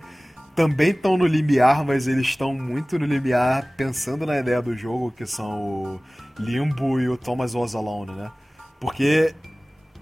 também estão no limiar, mas eles estão muito no limiar pensando na ideia do jogo, que são o Limbo e o Thomas Was Alone, né? Porque,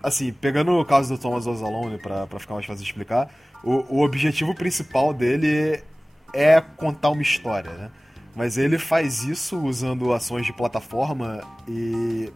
assim, pegando o caso do Thomas Was Alone, pra, pra ficar mais fácil de explicar, o, o objetivo principal dele é contar uma história, né? Mas ele faz isso usando ações de plataforma e.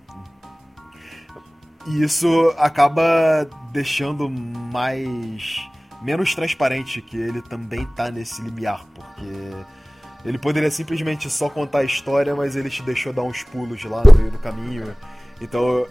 E isso acaba deixando mais. menos transparente que ele também tá nesse limiar, porque. Ele poderia simplesmente só contar a história, mas ele te deixou dar uns pulos lá no meio do caminho. Então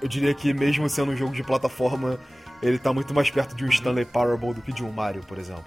eu diria que mesmo sendo um jogo de plataforma, ele tá muito mais perto de um Stanley Parable do que de um Mario, por exemplo.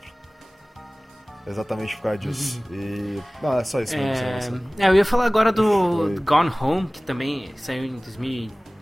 Exatamente por causa disso. E. Não, é só isso mesmo. É, é, eu ia falar agora do Foi. Gone Home, que também saiu em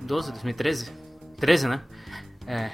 2012, 2013. 13, né? É.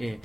E,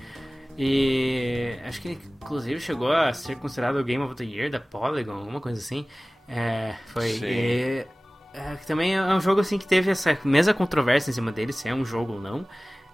e acho que inclusive chegou a ser considerado o Game of the Year da Polygon, alguma coisa assim. É, foi. E, é, também é um jogo assim que teve essa mesma controvérsia em cima dele, se é um jogo ou não.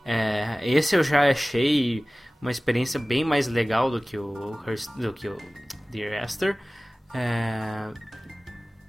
É, esse eu já achei uma experiência bem mais legal do que o, do que o Dear Esther. É,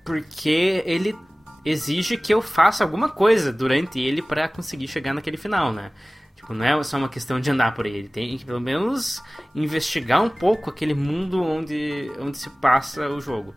porque ele exige que eu faça alguma coisa durante ele pra conseguir chegar naquele final, né? Tipo, não é só uma questão de andar por ele, tem que pelo menos investigar um pouco aquele mundo onde, onde se passa o jogo.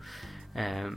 É,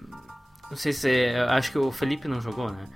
não sei se. Acho que o Felipe não jogou, né?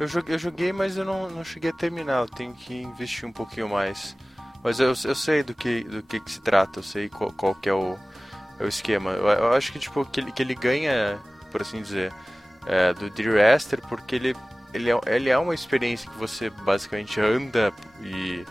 Eu joguei, eu joguei mas eu não, não cheguei a terminar. Eu tenho que investir um pouquinho mais. Mas eu, eu sei do que, do que, que se trata, eu sei qual, qual que é o, é o esquema. Eu, eu acho que, tipo, que que ele ganha, por assim dizer, é, do Dear Esther porque ele, ele, é, ele é uma experiência que você basicamente anda e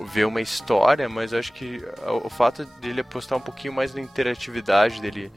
vê uma história, mas acho que o, o fato dele apostar um pouquinho mais na interatividade, dele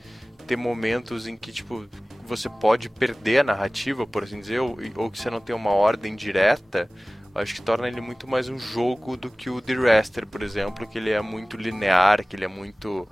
ter momentos em que, tipo, você pode perder a narrativa, por assim dizer, ou, ou que você não tem uma ordem direta, acho que torna ele muito mais um jogo do que o The Rester, por exemplo, que ele é muito linear, que ele é muito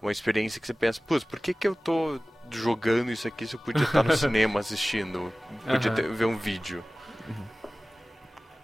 uma experiência que você pensa, putz, por que que eu tô jogando isso aqui se eu podia estar no cinema assistindo, podia ter- ver um vídeo.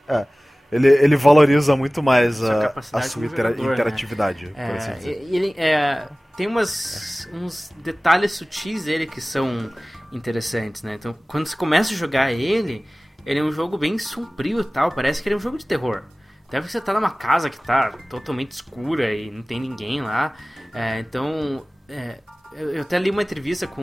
É. Ele, ele valoriza muito mais a, a capacidade sua como intera- jogador, né? interatividade, por É, assim dizer. e- ele é, tem umas, uns detalhes sutis dele que são interessantes, né? Então, quando você começa a jogar ele, ele é um jogo bem sombrio e tal, parece que ele é um jogo de terror. Deve que você tá numa casa que tá totalmente escura e não tem ninguém lá. É, então, é, eu, até li uma entrevista com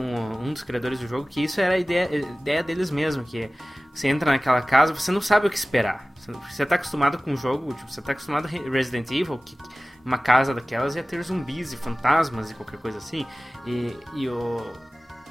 um dos criadores do jogo que isso era a ideia, a ideia deles mesmo, que você entra naquela casa, você não sabe o que esperar. Você, tá acostumado com o jogo, tipo, você tá acostumado a Re- Resident Evil, que uma casa daquelas ia ter zumbis e fantasmas e qualquer coisa assim. E, e o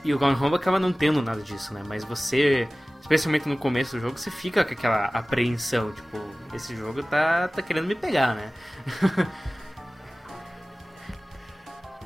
e o Gone Home acaba não tendo nada disso, né? Mas você, especialmente no começo do jogo, você fica com aquela apreensão, tipo, esse jogo tá, tá querendo me pegar, né?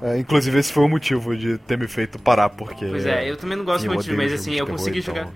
É, inclusive, esse foi o motivo de ter me feito parar, porque. Pois é, eu também não gosto muito de, mas assim, eu terror, consegui então- jogar.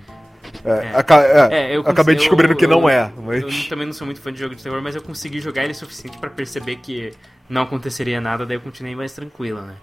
É, É. aca- é, É, eu acabei descobrindo eu- que não eu- é, mas. Eu também não sou muito fã de jogo de terror, mas eu consegui jogar ele o suficiente pra perceber que não aconteceria nada, daí eu continuei mais tranquilo, né?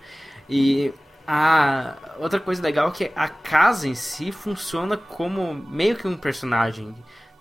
E a outra coisa legal é que a casa em si funciona como meio que um personagem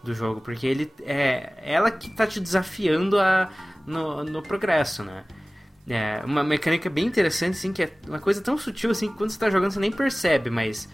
do jogo, porque ele é ela que tá te desafiando a, no, no progresso, né? É uma mecânica bem interessante, assim, que é uma coisa tão sutil assim que quando você tá jogando você nem percebe, mas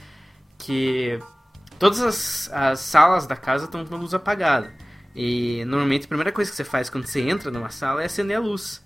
que todas as, as salas da casa estão com a luz apagada. E normalmente a primeira coisa que você faz quando você entra numa sala é acender a luz.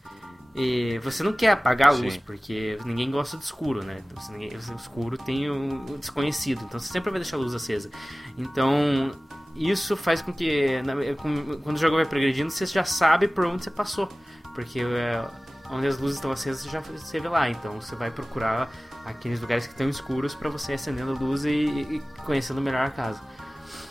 E você não quer apagar a luz, Sim. porque ninguém gosta de escuro, né? Então, se ninguém, o escuro tem o, o desconhecido, então você sempre vai deixar a luz acesa. Então, isso faz com que, na- com- quando o jogo vai progredindo, você já sabe por onde você passou. Porque é, onde as luzes estão acesas, você já você vê lá. Então, você vai procurar aqueles lugares que estão escuros para você acendendo a luz e, e conhecendo melhor a casa.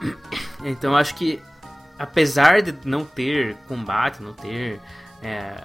Então acho que apesar de não ter combate, não ter é,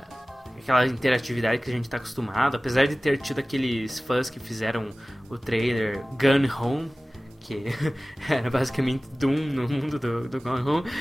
aquela interatividade que a gente está acostumado, apesar de ter tido aqueles fãs que fizeram o trailer Gun Home, que era basicamente Doom no mundo do, do Gun Home,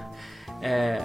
é,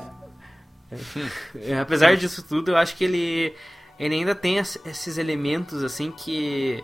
apesar disso tudo, eu acho que ele, ele ainda tem es- esses elementos assim que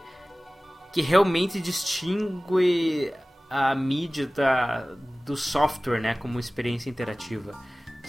que realmente distingue a mídia da, do software, né, como experiência interativa.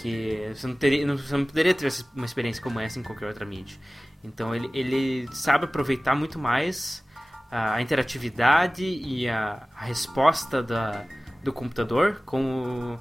que você não, teria, não, você não poderia ter uma experiência como essa em qualquer outra mídia. Então ele, ele sabe aproveitar muito mais a, a interatividade e a, a resposta da, do computador como,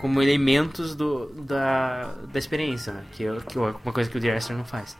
como elementos do, da, da experiência, né? que, que é uma coisa que o The não faz.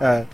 É,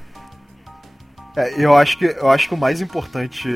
é, eu acho que eu acho que o mais importante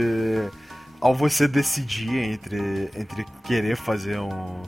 ao você decidir entre, entre querer fazer um,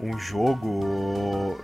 um jogo ou,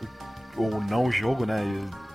ou não jogo, né?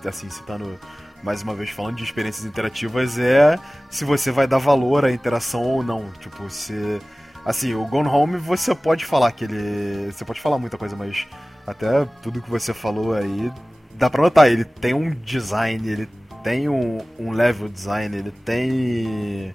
Assim, citando mais uma vez falando de experiências interativas, é se você vai dar valor à interação ou não. Tipo, se. Assim, o Gone Home você pode falar que ele. Você pode falar muita coisa, mas até tudo que você falou aí. Dá pra notar, ele tem um design, ele tem um, um level design, ele tem.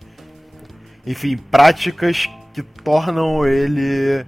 Enfim, práticas que tornam ele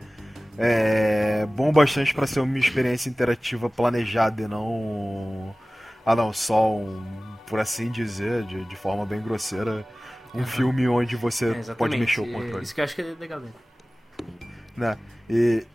é, bom bastante para ser uma experiência interativa planejada e não. Ah, não, só um. Por assim dizer, de, de forma bem grosseira, um uhum. filme onde você é, pode mexer o controle. Isso que eu acho que é legal dele. Né? E.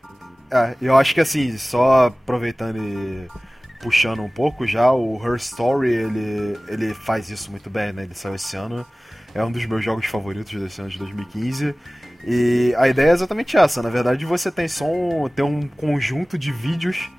É, eu acho que assim, só aproveitando e puxando um pouco já, o Her Story, ele, ele faz isso muito bem, né? Ele saiu esse ano. É um dos meus jogos favoritos desse ano de 2015. E a ideia é exatamente essa. Na verdade, você tem só um, tem um conjunto de vídeos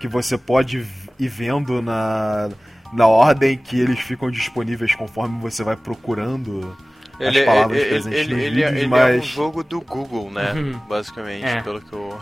que você pode ir vendo na, na ordem que eles ficam disponíveis conforme você vai procurando ele, as palavras ele, presentes ele, nos ele, vídeos, ele mas... é um jogo do Google, né? Uhum. Basicamente, é. pelo que eu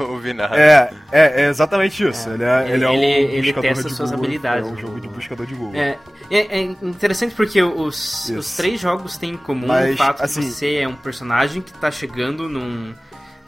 ouvi na é, é, é exatamente isso. É. Ele, é, ele, é um ele testa de suas Google, habilidades. É um jogo de buscador de Google. É, é, é interessante porque os, os três jogos têm em comum mas, o fato assim, que você é um personagem que está chegando num,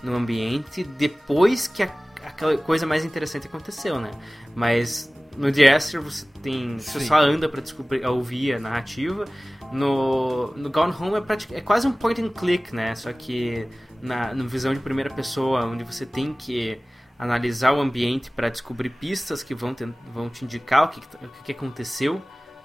num ambiente depois que a, aquela coisa mais interessante aconteceu, né? Mas no The Esther você tem. Você só anda para descobrir, ouvir a narrativa. No, no Gone Home é, é quase um point and click, né? Só que na, na visão de primeira pessoa, onde você tem que analisar o ambiente para descobrir pistas que vão te, vão te indicar o que, o que aconteceu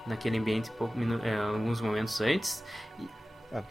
naquele ambiente pouco, é, alguns momentos antes. E... É,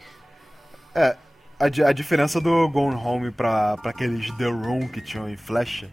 é a, a, diferença do Gone Home para aqueles The Room que tinham em Flash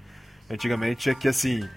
antigamente é que assim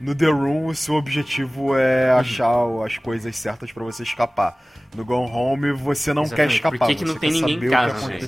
no The Room, o seu objetivo é uhum. achar as coisas certas para você escapar. No Gone Home, você não Exatamente. quer escapar. Por que, que não tem ninguém em casa? Né?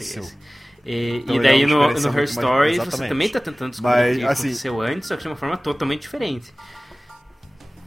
E, então, e daí é no, no Her Story mais... você também tá tentando descobrir Mas, o que assim, aconteceu antes, só que de uma forma totalmente diferente.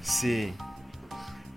Sim.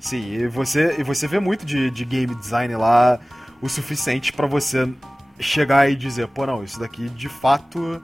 Sim, e você, e você vê muito de, de game design lá o suficiente para você chegar e dizer, pô, não, isso daqui de fato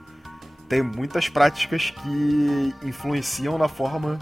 tem muitas práticas que influenciam na forma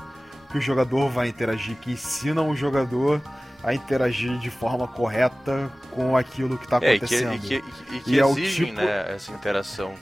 que o jogador vai interagir, que ensinam o jogador a interagir de forma correta com aquilo que está acontecendo. É, e que, e que, e que e exigem é tipo... né, essa interação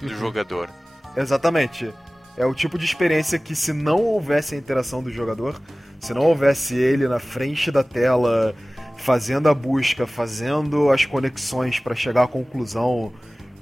do uhum. jogador. Exatamente. É o tipo de experiência que se não houvesse a interação do jogador, se não houvesse ele na frente da tela, fazendo a busca, fazendo as conexões para chegar à conclusão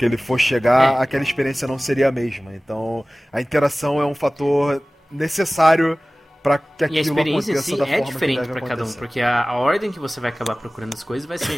que ele for chegar, é. aquela experiência não seria a mesma. Então, a interação é um fator necessário para que aquilo e a experiência aconteça sim, da é forma diferente para cada um, porque a, a, ordem que você vai acabar procurando as coisas vai ser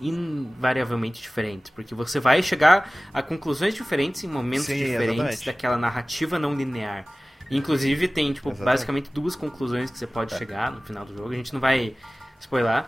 invariavelmente diferente, porque você vai chegar a conclusões diferentes em momentos sim, diferentes exatamente. daquela narrativa não linear. Inclusive tem tipo exatamente. basicamente duas conclusões que você pode é. chegar no final do jogo. A gente não vai spoiler.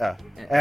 É,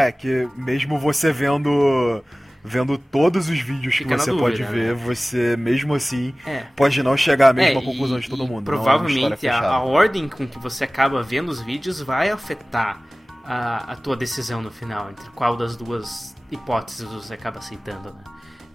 é que mesmo você vendo vendo todos os vídeos Fica que você dúvida, pode ver, né? você mesmo assim é. pode não chegar à mesma é, conclusão e, de todo mundo. Provavelmente é a, a, ordem com que você acaba vendo os vídeos vai afetar a, a tua decisão no final, entre qual das duas hipóteses você acaba aceitando, né?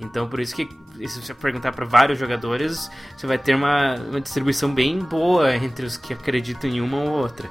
Então, por isso que se você perguntar para vários jogadores, você vai ter uma, uma distribuição bem boa entre os que acreditam em uma ou outra.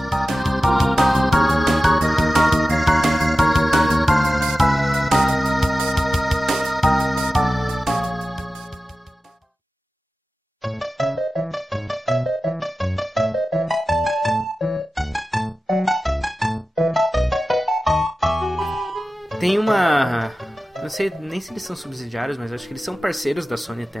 Não sei nem se eles são subsidiários, mas acho que eles são parceiros da Sony até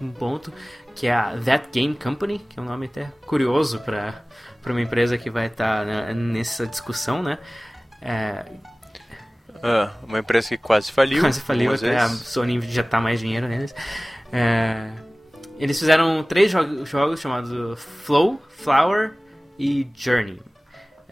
um ponto, que é a That Game Company, que é um nome até curioso para uma empresa que vai estar tá, né, nessa discussão, né? É... Ah, uma empresa que quase faliu. Quase faliu, até vezes. a Sony já tá mais dinheiro neles. É... eles fizeram três jo jogos chamados Flow, Flower e Journey.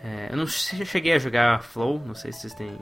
É, eu não cheguei a jogar Flow, não sei se vocês têm.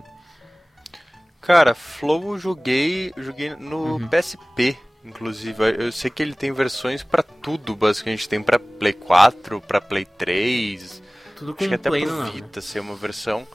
Cara, Flow eu joguei, joguei no uhum. PSP, inclusive. Eu sei que ele tem versões para tudo, basicamente. Tem para Play 4, para Play 3. Tudo com Acho que até Play pro não, Vita né? ser uma versão.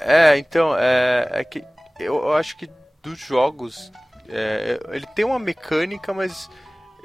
É, então, é, é que eu, eu acho que dos jogos é, ele tem uma mecânica, mas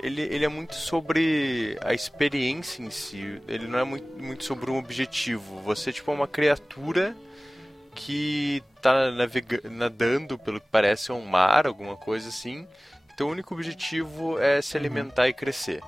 ele, ele é muito sobre a experiência em si. Ele não é muito, muito sobre um objetivo. Você tipo, é uma criatura que está nadando, pelo que parece, é um mar, alguma coisa assim. Então o único objetivo é se uhum. alimentar uhum. e crescer.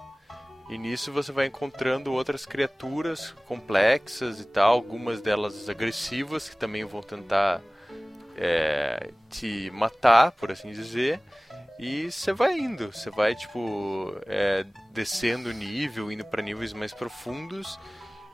E nisso você vai encontrando outras criaturas complexas e tal, algumas delas agressivas que também vão tentar é, te matar, por assim dizer. E você vai indo, você vai tipo é, descendo o nível, indo para níveis mais profundos.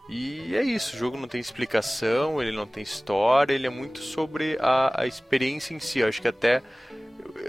E é isso, o jogo não tem explicação, ele não tem história, ele é muito sobre a, a experiência em si. Eu acho que até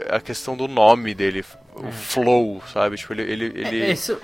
a questão do nome dele, o é. flow, sabe? Tipo, ele, ele, ele é, isso...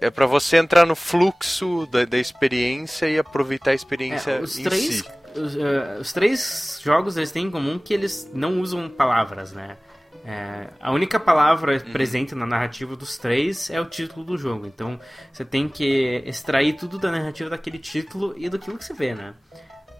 é para você entrar no fluxo da, da experiência e aproveitar a experiência é, os em três, si. Os, uh, os três jogos eles têm em comum que eles não usam palavras, né? É, a única palavra uhum. presente na narrativa dos três é o título do jogo. Então você tem que extrair tudo da narrativa daquele título e daquilo que você vê, né?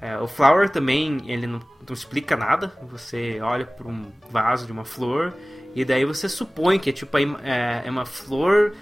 É, o Flower também, ele não, não explica nada. Você olha para um vaso de uma flor e daí você supõe que é tipo é, é uma flor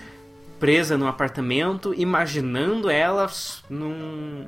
presa num apartamento, imaginando ela num,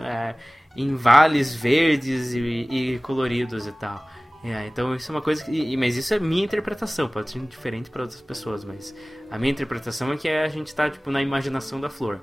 é, em vales verdes e, e coloridos e tal. É, então isso é uma coisa que. Mas isso é minha interpretação, pode ser diferente para outras pessoas, mas a minha interpretação é que a gente tá tipo, na imaginação da flor.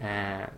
É...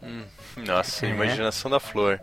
Hum, nossa, é. imaginação da flor.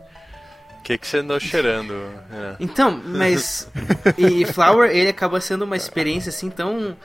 O que, que você andou cheirando? É. Então, mas. e Flower, ele acaba sendo uma experiência assim tão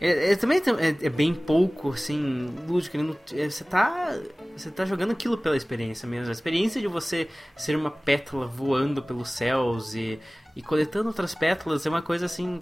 é, é, também é, é, bem pouco, assim, lúdico. É, você tá. Você tá jogando aquilo pela experiência mesmo. A experiência de você ser uma pétala voando pelos céus e, e coletando outras pétalas é uma coisa assim.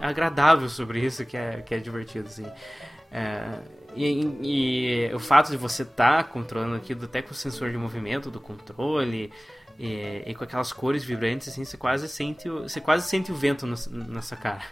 agradável sobre isso que é, que é divertido, assim. É, e, e, o fato de você estar tá controlando aquilo até com o sensor de movimento do controle e, e, com aquelas cores vibrantes, assim, você quase sente o, você quase sente o vento no, na sua cara.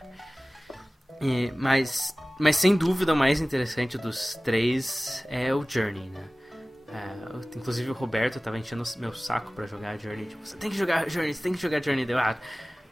E, mas, mas sem dúvida o mais interessante dos três é o Journey, né? É, inclusive o Roberto tava enchendo meu saco para jogar Journey. Tipo, você tem que jogar Journey, você tem que jogar Journey. Deu, ah.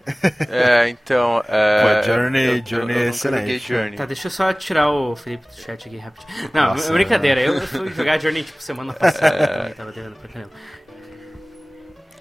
É, então. É, Pô, Journey, eu, Journey eu, eu é excelente. Journey. Tá, deixa eu só tirar o Felipe do chat aqui rapidinho. Não, Nossa, brincadeira. Eu fui jogar Journey tipo semana passada é... também, tava devendo pra caramba.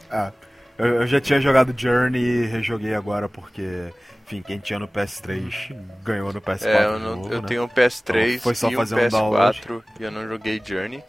Ah, eu, eu já tinha jogado Journey e rejoguei agora porque enfim, quem tinha no PS3 ganhou no PS4. É, eu, não, novo, eu né? tenho um PS3 então, foi só e fazer um PS4 e eu não joguei Journey.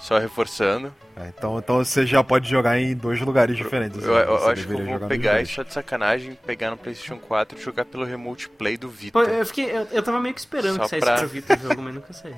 Só reforçando. É, então, então você já pode jogar em dois lugares diferentes. Eu, eu, eu acho que eu vou pegar isso só de sacanagem, pegar no PlayStation 4 e jogar pelo Remote Play do Vita. Pô, eu, fiquei, eu, eu tava meio que esperando só que saísse pra... pro Vita o jogo, mas nunca saiu.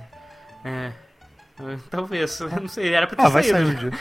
É. Talvez, não sei, era pra ter ah, vai sair um dia.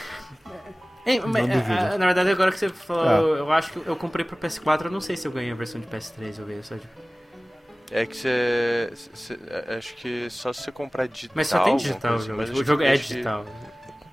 Ei, mas, a, na verdade, agora que você falou, é. eu acho que eu comprei pro PS4, eu não sei se eu ganhei a versão de PS3, eu ganhei só de... É que você. Acho que só se você comprar digital. Mas só tem digital, assim, mas o jogo é digital.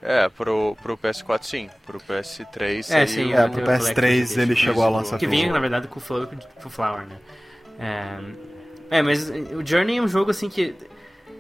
É, pro, pro PS4 sim, pro PS3 É, sim, é, pro PS3 ele chegou a lançar Que vinha, na verdade, com o Flow e com o Flower, né? É, é, mas o Journey é um jogo assim que.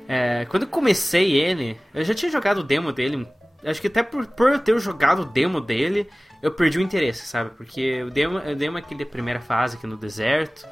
É, quando eu comecei ele, eu já tinha jogado o demo dele acho que até por, por eu ter jogado o demo dele, eu perdi o interesse, sabe? Porque o demo, o demo é aquele primeira fase aqui no deserto.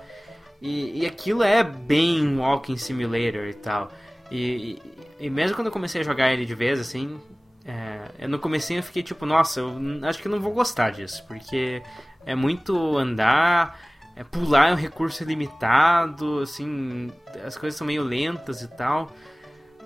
E, e aquilo é bem Walking Simulator e tal. E, e, e, mesmo quando eu comecei a jogar ele de vez, assim, é, no comecinho eu fiquei tipo, nossa, eu acho que não vou gostar disso, porque é muito andar, é, pular é um recurso limitado, assim, as coisas são meio lentas e tal.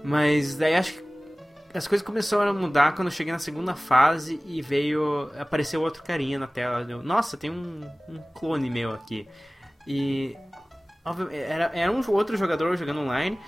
Mas daí acho que as coisas começaram a mudar quando eu cheguei na segunda fase e veio. apareceu outro carinha na tela. Eu, Nossa, tem um, um clone meu aqui. E. Era, era um outro jogador jogando online.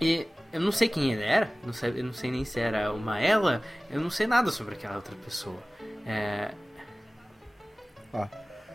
E eu não sei quem ele era, não sei, eu não sei nem se era uma ela, eu não sei nada sobre aquela outra pessoa. É... Ah,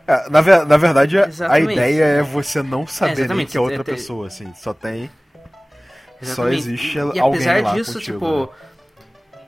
É, na, na verdade, a Exatamente. ideia é você não saber nem exatamente, que é outra é pessoa, assim. Só tem. Só Exatamente. existe e, e alguém apesar lá disso, contigo, tipo,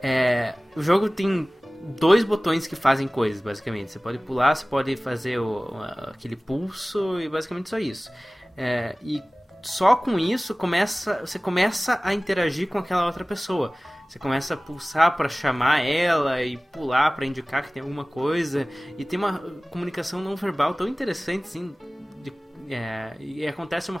é, o jogo tem dois botões que fazem coisas, basicamente. Você pode pular, você pode fazer o- aquele pulso e basicamente só isso. É, e só com isso começa, você começa a interagir com aquela outra pessoa. Você começa a pulsar para chamar ela e pular para indicar que tem alguma coisa e tem uma comunicação não verbal tão interessante assim, de- é, e acontece de uma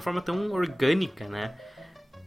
forma tão orgânica, né?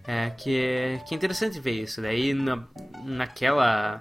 É, que, que é interessante ver isso. Daí na, naquela.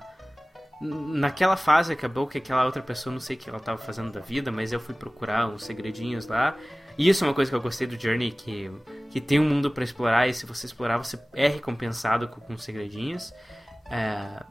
Naquela fase acabou que aquela outra pessoa, não sei o que ela tava fazendo da vida, mas eu fui procurar uns segredinhos lá. E isso é uma coisa que eu gostei do Journey, que, que tem um mundo pra explorar e se você explorar você é recompensado com, com segredinhos. É,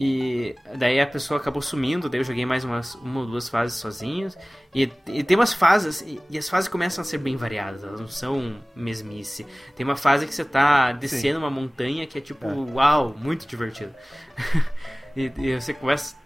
e daí a pessoa acabou sumindo, daí eu joguei mais umas, uma ou duas fases sozinhos. E, e tem umas fases, e, e as fases começam a ser bem variadas, elas não são mesmice. Tem uma fase que você tá descendo uma montanha que é tipo, uau, muito divertido. e, e você começa.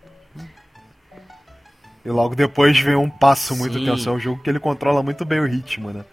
E logo depois vem um passo muito Sim. tenso. É um jogo que ele controla muito bem o ritmo, né?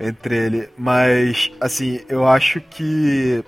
Entre ele. Mas, assim, eu acho que.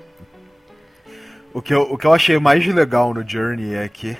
O que eu, o que eu achei mais legal no Journey é que.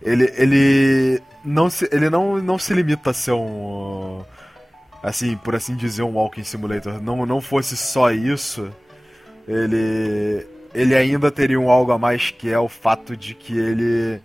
Ele, ele não se, ele não, não se limita a ser um. Assim, por assim dizer, um Walking Simulator. Não, não fosse só isso, ele. Ele ainda teria um algo a mais que é o fato de que ele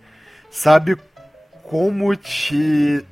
sabe como te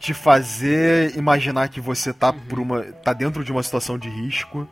te fazer imaginar que você tá por uma tá dentro de uma situação de risco,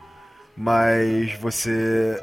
mas você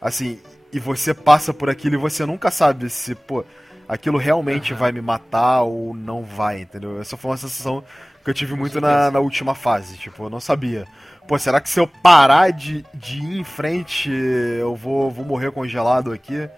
assim, e você passa por aquilo e você nunca sabe se, pô, aquilo realmente vai me matar ou não vai, entendeu? Essa foi uma sensação que eu tive muito na, na última fase, tipo, eu não sabia. Pô, será que se eu parar de, de ir em frente, eu vou, vou morrer congelado aqui?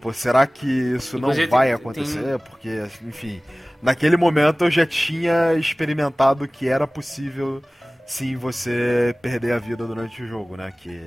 Pô, será que isso não Inclusive, vai tem- acontecer? Porque, enfim, naquele momento eu já tinha experimentado que era possível sim você perder a vida durante o jogo, né? Que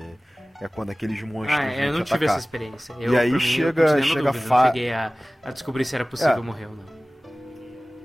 é quando aqueles monstros Ah, vão eu não tive atacar. essa experiência. E Eu, aí por mim, eu chega- chega dúvida, fa- Não cheguei a, a descobrir se era possível É. morrer ou não.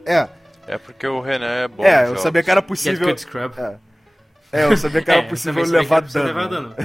É, É porque o Renan é bom. é, em eu jogos. sabia que era Get possível. Good Scrub. É. É, eu sabia que era É, possível levar dano. levar dano.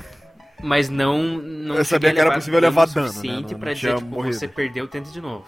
Mas não, não Eu sabia que era possível levar dano, né? suficiente Não- pra não dizer, tipo, morrido. você perdeu, tente de novo.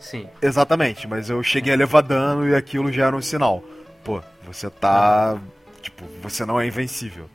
Sim. Exatamente, mas eu cheguei a levar dano e aquilo já era um sinal. Pô, você tá. Tipo, você não é invencível.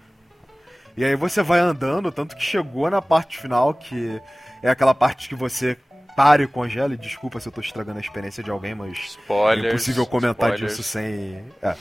E aí você vai andando, tanto que chegou na parte final, que é aquela parte que você para e congela, e desculpa se eu tô estragando a experiência de alguém, mas Spoilers. é impossível comentar spoilers. disso sem. É,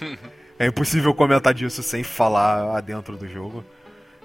é impossível comentar disso sem falar adentro do jogo.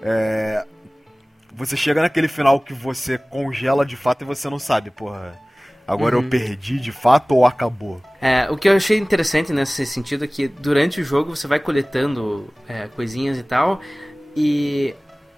É, Você chega naquele final que você congela de fato e você não sabe, porra. Agora Uhum. eu perdi de fato ou acabou? É, o que eu achei interessante nesse sentido é que durante o jogo você vai coletando é, coisinhas e tal, e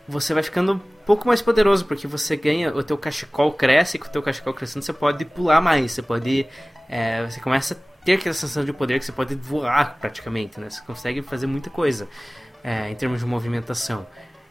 você vai ficando um pouco mais poderoso, porque você ganha, o teu cachecol cresce, e com o teu cachecol crescendo você pode pular mais, você pode. é, você começa a ter aquela sensação de poder que você pode voar praticamente, né? Você consegue fazer muita coisa é, em termos de movimentação.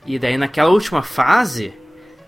E daí naquela última fase,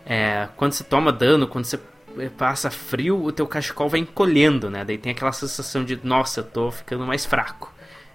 é, quando você toma dano, quando você eh, passa frio, o teu cachecol vai encolhendo, né? Daí tem aquela sensação de, nossa, eu tô ficando mais fraco.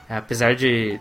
É, apesar de,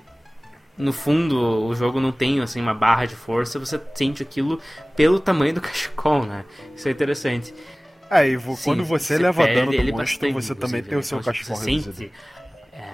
no fundo, o jogo não tem assim uma barra de força, você sente aquilo pelo tamanho do cachecol, né? Isso é interessante. É, e Sim, quando você, você leva dano do monstro, você também tem o né? seu Então, cachecol você reduzido. sente- É,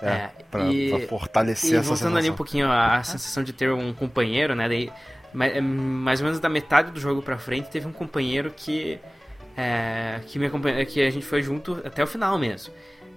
É, pra, e- pra fortalecer E essa voltando ali um sensação. pouquinho a, a sensação de ter um companheiro, né? Daí, ma- é, mais ou menos da metade do jogo pra frente, teve um companheiro que. é, que me que a gente foi junto até o final mesmo.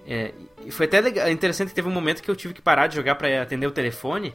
É, e foi até legal, interessante que teve um momento que eu tive que parar de jogar pra atender o telefone.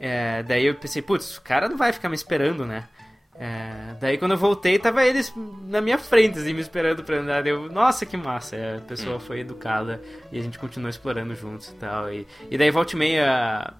É, daí eu pensei, putz, o cara não vai ficar me esperando, né? É, daí quando eu voltei, tava eles na minha frente, assim, me esperando pra andar. Eu, nossa, que massa! É, A pessoa foi educada e a gente continuou explorando juntos e tal. E, e daí volta e meia,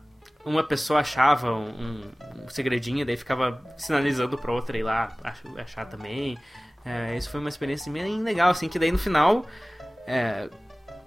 uma pessoa achava um, um segredinho, daí ficava sinalizando pra outra ir lá ach- achar também. É, isso foi uma experiência bem legal, assim, que daí no final, é,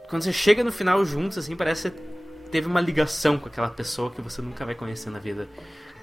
quando você chega no final juntos, assim, parece que você teve uma ligação com aquela pessoa que você nunca vai conhecer na vida.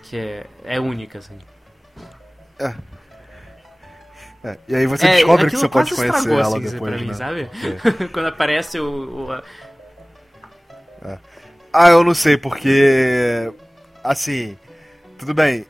Que é, é única, assim. É, e aí você É, descobre que você pode conhecer estragou, ela assim, depois, pra mim, né? sabe? É. Quando aparece o. o- a- Ah, eu não sei, porque. Assim. Tudo bem.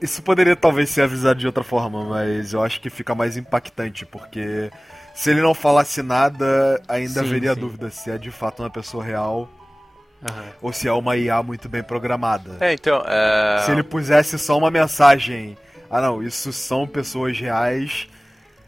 Isso poderia talvez ser avisado de outra forma, mas eu acho que fica mais impactante, porque se ele não falasse nada, ainda Sim, haveria sim. dúvida se é de fato uma pessoa real Aham. ou se é uma IA muito bem programada. É, então, é... Se ele pusesse só uma mensagem, ah não, isso são pessoas reais,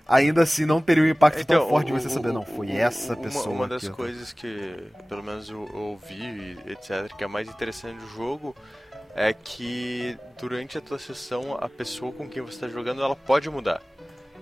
ainda assim não teria um impacto tão forte de você o- saber, o- não, foi o- essa uma- pessoa. Uma, das aqui, coisas que, pelo menos eu eu ouvi, e etc., que é mais interessante do jogo é que durante a tua sessão, a pessoa com quem você está jogando, ela pode mudar.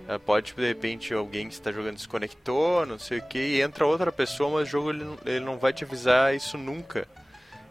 Ela pode, tipo, de repente, alguém que está jogando desconectou, não sei o que, e entra outra pessoa, mas o jogo ele, não- ele não vai te avisar isso nunca.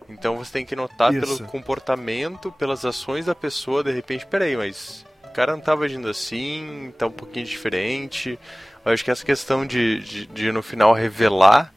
Então você tem que notar Isso. pelo comportamento, pelas ações da pessoa, de repente, peraí, mas o cara não tava agindo assim, tá um pouquinho diferente. Eu acho que essa questão de, de, de no final revelar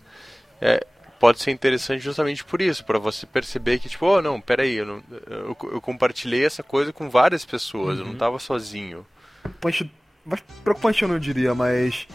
é, pode ser interessante justamente por isso, para você perceber que, tipo, oh, não, peraí, eu, não, eu, eu compartilhei essa coisa com várias pessoas, eu não tava sozinho. preocupante, mais preocupante eu não diria, mas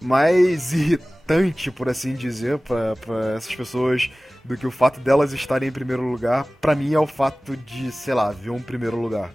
mais irritante, por assim dizer, pra pra essas pessoas do que o fato delas estarem em primeiro lugar, pra mim é o fato de, sei lá, ver um primeiro lugar.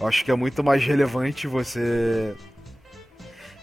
Eu acho que é muito mais relevante você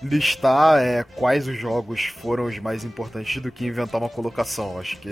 listar é, quais os jogos foram os mais importantes do que inventar uma colocação. Eu Acho que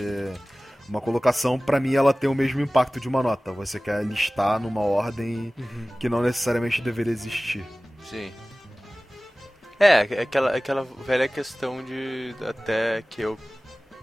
uma colocação, pra mim, ela tem o mesmo impacto de uma nota. Você quer listar numa ordem que não necessariamente deveria existir. Sim. É, é aquela, aquela velha questão de até que eu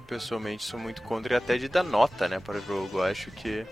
pessoalmente sou muito contra e até de dar nota, né, para o jogo. Eu acho que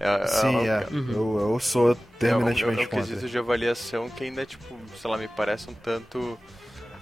é, Sim, é, é. Eu, eu sou é um, é terminantemente um quesito contra. de avaliação que ainda, tipo, sei lá, me parece um tanto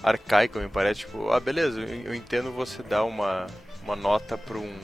arcaico, me parece, tipo, ah, beleza, eu, entendo você dar uma, uma nota para um,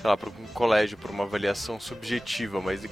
sei lá, para um colégio, para uma avaliação subjetiva, mas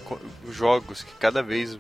jogos que cada vez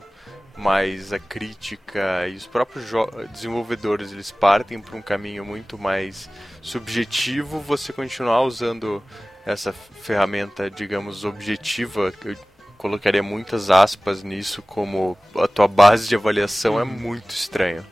mais a crítica e os próprios desenvolvedores eles partem para um caminho muito mais subjetivo, você continuar usando essa ferramenta, digamos, objetiva, que eu colocaria muitas aspas nisso como a tua base de avaliação é muito estranho.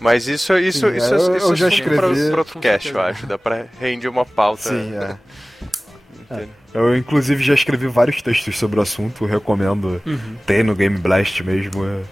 Mas isso, isso, Sim, isso, eu- isso eu já é assunto pra- escrevi- pra outro cast, eu acho. Dá pra render uma pauta. Sim, é. Entende? Eu, inclusive, já escrevi vários textos sobre o assunto, recomendo. Tem no Game Blast mesmo. é.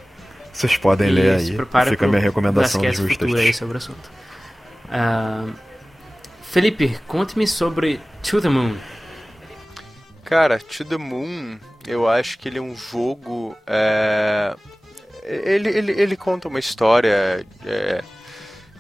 Vocês podem ler E aí. Fica a minha recomendação dos meus futuro aí textos. sobre o assunto. Ah, Felipe, conte-me sobre To The Moon. Cara, To The Moon, eu acho que ele é um jogo. é, Ele, ele, ele conta uma história. é,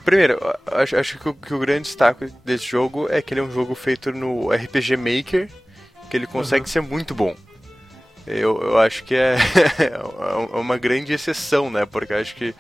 Primeiro, acho, acho que, o, que o grande destaque desse jogo é que ele é um jogo feito no RPG Maker, que ele consegue ser muito bom. Eu, eu acho que é, é uma grande exceção, né? Porque acho que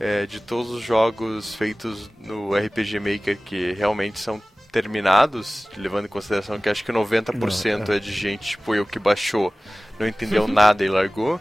é, de todos os jogos feitos no RPG Maker que realmente são terminados, levando em consideração que acho que 90% Não, é de gente, tipo eu, que baixou, não entendeu nada e largou.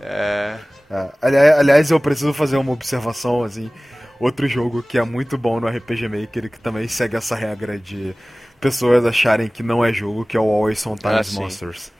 É, É, ali- aliás, eu preciso fazer uma observação, assim. Outro jogo que é muito bom no RPG Maker e que também segue essa regra de pessoas acharem que não é jogo, que é o Always Sometimes Ah, sim. Monsters.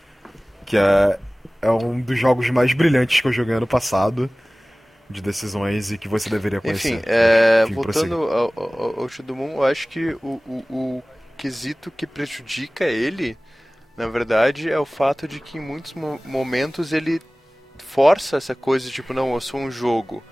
Que é, é um dos jogos mais brilhantes que eu joguei ano passado. De decisões e que você deveria conhecer. Enfim, é, Enfim, voltando ao, ao, ao The Moon, eu acho que o, o, o quesito que prejudica ele, na verdade, é o fato de que em muitos mo- momentos ele força essa coisa, tipo, não, eu sou um jogo.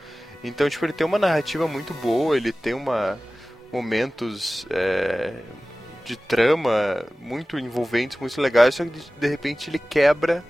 Então, tipo, ele tem uma narrativa muito boa, ele tem uma momentos é, de trama muito envolventes, muito legais, só que de, repente ele quebra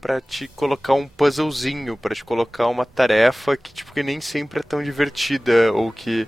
pra te colocar um puzzlezinho, pra te colocar uma tarefa que tipo que nem sempre é tão divertida ou que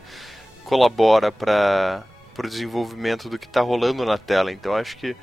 colabora para pro desenvolvimento do que tá rolando na tela. Então acho que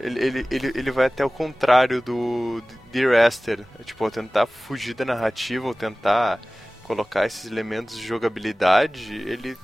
ele, ele, ele, ele vai até o contrário do Dear Esther, é, tipo, tentar fugir da narrativa ou tentar colocar esses elementos de jogabilidade, ele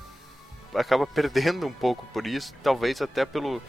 acaba perdendo um pouco por isso, talvez até pelo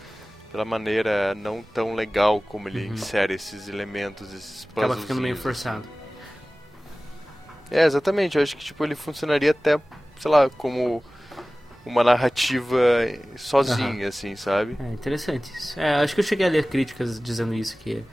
pela maneira não tão legal como ele insere esses elementos, esses puzzles. Acaba ficando meio forçado. É, exatamente. Eu acho que tipo ele funcionaria até, sei lá, como uma narrativa sozinha, assim, sabe? É interessante isso. É, acho que eu cheguei a ler críticas dizendo isso, que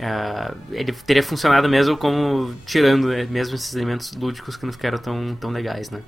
ah, ele teria funcionado mesmo como tirando é, mesmo esses elementos lúdicos que não ficaram tão, tão legais, né?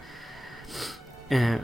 É,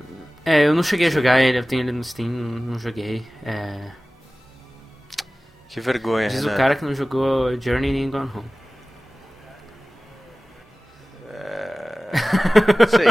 é, eu não cheguei a jogar ele, eu tenho ele no Steam, não joguei. É, Que vergonha, diz Renan. o cara que não jogou Journey nem Gone Home. Sei.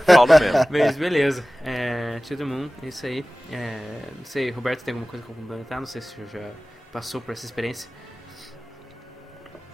Falo mesmo. Mas beleza. É, To the Moon, é isso aí. É, não sei, Roberto tem alguma coisa pra complementar? Não sei se você já passou por essa experiência.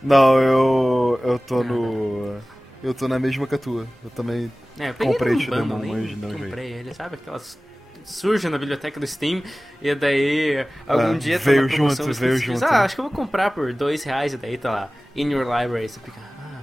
Não, eu. Eu tô no. Eu tô na mesma que a tua. Eu também. É, eu Comprei ele To no the bundle, Moon, nem mas não comprei ele, sabe? Aquelas surge na biblioteca do Steam e daí algum Ah, dia tá veio promoção junto, veio junto, Ah, né? acho que eu vou comprar por dois reais e daí tá lá, in your library, você fica, ah.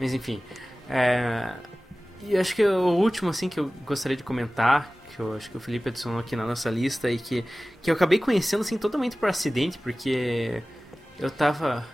Mas enfim, é... e acho que o último assim que eu gostaria de comentar, que eu acho que o Felipe adicionou aqui na nossa lista e que, que eu acabei conhecendo assim totalmente por acidente, porque eu tava...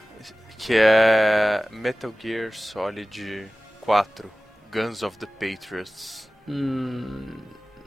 Que é Metal Gear Solid 4, Guns of the Patriots. Hum,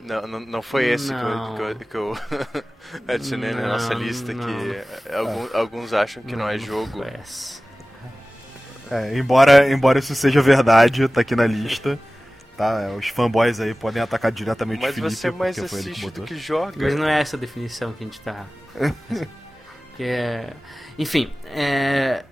Não, não, não foi esse que eu, Não. que eu, que eu adicionei na nossa Não, lista, não. que alguns, alguns acham que não, é não jogo. É, embora, embora isso seja verdade, tá aqui na lista. Tá? É, Os fanboys aí podem atacar diretamente o Mas Felipe, você mais porque foi ele que assiste do que joga. Mas não é essa a definição que a gente tá. que é... Enfim, é...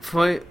foi.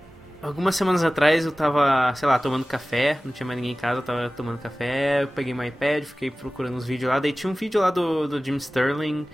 Algumas semanas atrás eu tava, sei lá, tomando café, não tinha mais ninguém em casa, eu tava tomando café, eu peguei meu iPad, fiquei procurando os vídeos lá, daí tinha um vídeo lá do, do Jim Sterling,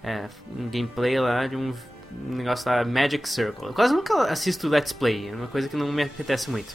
é, um gameplay lá de um, um negócio lá, Magic Circle. Eu quase nunca assisto Let's Play, é uma coisa que não me apetece muito.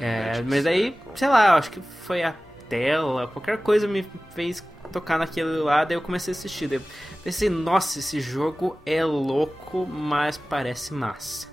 É, Magic mas daí, Circle. sei lá, acho que foi a tela, qualquer coisa me fez tocar naquele lá, daí eu comecei a assistir. Daí eu pensei, nossa, esse jogo é louco, mas parece massa.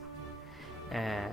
É,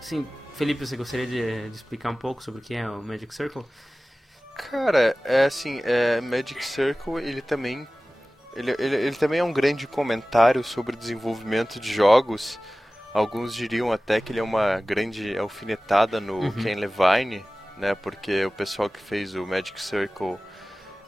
sim, Felipe, você gostaria de, de explicar um pouco sobre o que é o Magic Circle? Cara, é assim, é, Magic Circle, ele também ele, ele, ele também é um grande comentário sobre o desenvolvimento de jogos. Alguns diriam até que ele é uma grande alfinetada no Ken Levine, né? Porque o pessoal que fez o Magic Circle,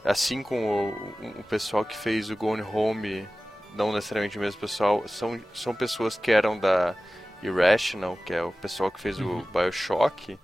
assim como o, o pessoal que fez o Gone Home, não necessariamente o mesmo pessoal, são, são pessoas que eram da Irrational, que é o pessoal que fez o Bioshock.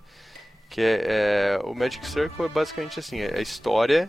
Que é, é- o Magic Circle é basicamente assim, é a história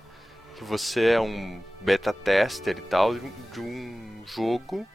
que você é um beta tester e tal de um jogo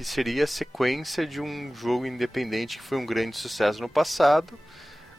que seria a sequência de um jogo independente que foi um grande sucesso no passado,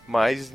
mas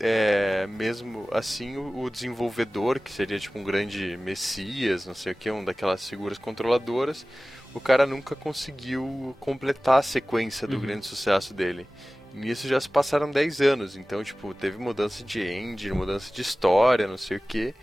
é, mesmo assim o, o desenvolvedor, que seria tipo um grande messias, não sei o que, um daquelas figuras controladoras, o cara nunca conseguiu completar a sequência do grande sucesso dele. Nisso já se passaram 10 anos, então tipo, teve mudança de engine, mudança de história, não sei o que.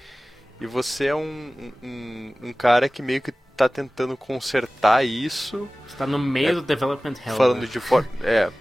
E você é um, um, um cara que meio que tá tentando consertar isso, Você tá no meio do Development Hell. falando né? de forma. É,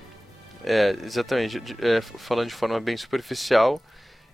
é, exatamente. de- é, falando de forma bem superficial.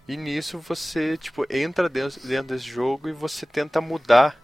E nisso você, tipo, entra dentro, dentro desse jogo e você tenta mudar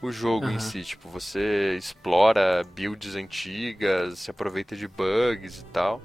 o jogo em Aham. si. Tipo, você explora builds antigas, se aproveita de bugs e tal.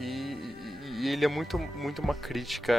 E, e- ele é muito, muito uma crítica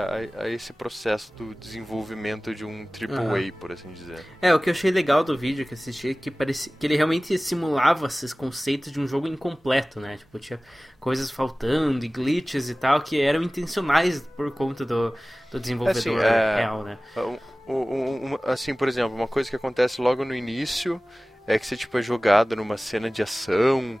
a, a esse processo do desenvolvimento de um AAA, por assim dizer. É, o que eu achei legal do vídeo que assisti é que, parecia, que ele realmente simulava esses conceitos de um jogo incompleto, né? Tipo, tinha coisas faltando e glitches e tal que eram intencionais por conta do, do desenvolvedor Assim, é- real, né? Um- um- um- assim, por exemplo, uma coisa que acontece logo no início é que você tipo é jogado numa cena de ação,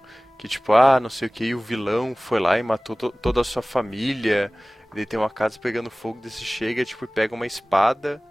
que tipo, ah, não sei o que, e o vilão foi lá e matou to- toda a sua família. Daí tem uma casa pegando fogo, desse chega, tipo, e pega uma espada.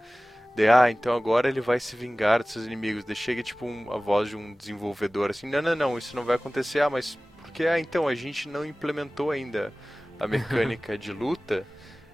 Daí, ah, então agora ele vai se vingar dos seus inimigos. Daí chega, tipo, um- a voz de um desenvolvedor assim, não, não, não, isso não vai acontecer. Ah, mas porque, ah, então, a gente não implementou ainda a mecânica de luta.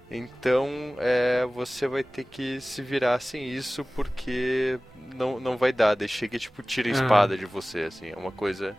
Então é, você vai ter que se virar sem isso porque não, não vai dar. Daí chega tipo tira a Ah. espada de você, assim, é uma coisa.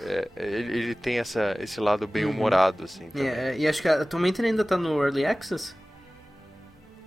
É, ele, ele tem essa, esse lado bem Uhum. humorado, assim. E, também. é, e acho que atualmente ele ainda tá no Early Access?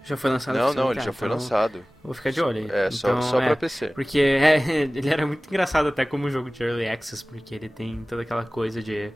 Já foi lançado Não, não, ele Ah, já foi então lançado. Vou ficar de olho aí. É, só, Então, só é, pra PC. Porque é, ele era muito engraçado até como jogo de Early Access, porque ele tem toda aquela coisa de.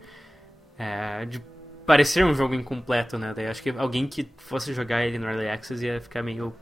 é, de parecer um jogo incompleto, né? Daí acho que alguém que fosse jogar ele no Early Access ia ficar meio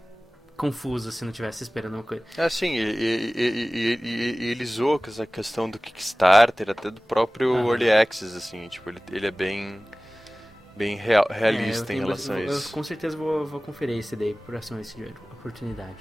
confuso se não tivesse esperando uma coisa. É, sim, e, e- e- e- ele zoou com essa questão do Kickstarter, até do próprio Aham. Early Access, assim, tipo, ele, ele é bem... bem real, É, eu realista em tenho- relação eu, a eu isso. com certeza vou, vou conferir esse daí por próxima oportunidade.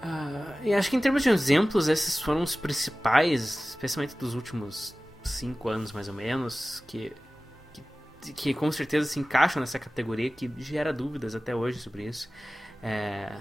Ah, e acho que em termos de exemplos, esses foram os principais, especialmente dos últimos cinco anos mais ou menos, que, que, com certeza se encaixam nessa categoria que gera dúvidas até hoje sobre isso. É,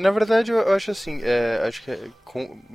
na verdade, eu acho assim, é, acho que é,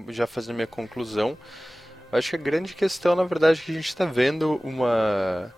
já fazendo minha conclusão, acho que a grande questão, na verdade, é que a gente está vendo uma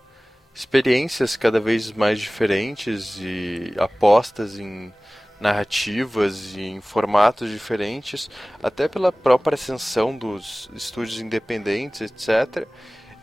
experiências cada vez mais diferentes e apostas em narrativas e em formatos diferentes, até pela própria ascensão dos estúdios independentes, etc.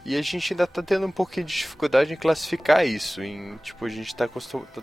E a gente ainda está tendo um pouquinho de dificuldade em classificar isso. Em, tipo, a gente está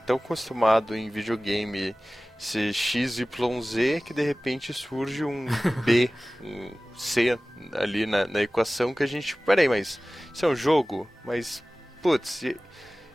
tão acostumado em videogame ser XYZ que de repente surge um B, um C ali na, na equação que a gente. Peraí, mas isso é um jogo? Mas, putz,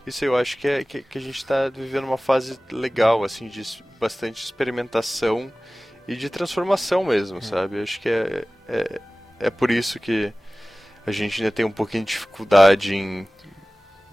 isso eu acho que, é, que, que a gente está vivendo uma fase legal, assim, de bastante experimentação e de transformação mesmo, sabe? Eu acho que é, é, é por isso que a gente ainda tem um pouquinho de dificuldade em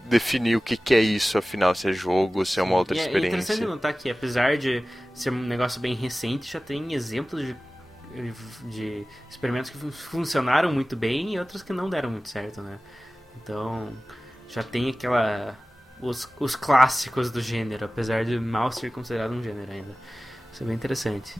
definir o que, que é isso, afinal, se é jogo, se é uma outra e é experiência. interessante notar que, apesar de ser um negócio bem recente, já tem exemplos de, de experimentos que fun- funcionaram muito bem e outros que não deram muito certo, né? Então, já tem aquela. Os, os clássicos do gênero, apesar de mal ser considerado um gênero ainda. Isso é bem interessante.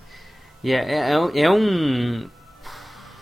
E é, é, é é um.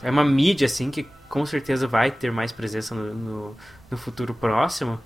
É uma mídia, assim, que com certeza vai ter mais presença no, no, no futuro próximo.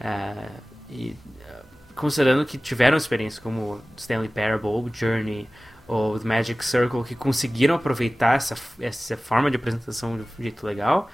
É, e é, considerando que tiveram experiências como Stanley Parable, Journey ou The Magic Circle que conseguiram aproveitar essa, essa forma de apresentação de um jeito legal,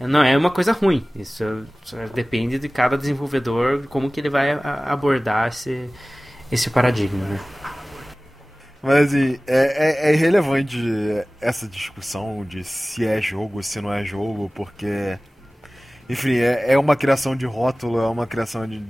não é uma coisa ruim. Isso só depende de cada desenvolvedor como que ele vai abordar esse, esse paradigma, né? Mas assim, é, é, é irrelevante essa discussão de se é jogo, se não é jogo, porque. Enfim, é, é uma criação de rótulo, é uma criação de,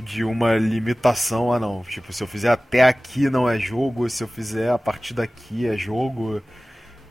de uma limitação. Ah, não. Tipo, se eu fizer até aqui não é jogo, se eu fizer a partir daqui é jogo.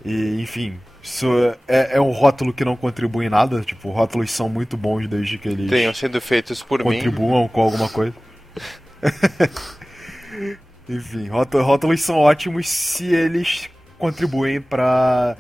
E, enfim, isso é, é um rótulo que não contribui em nada. Tipo, rótulos são muito bons desde que eles Tenham sido feitos por mim. contribuam com alguma coisa. Enfim, rótu- rótulos são ótimos se eles contribuem pra,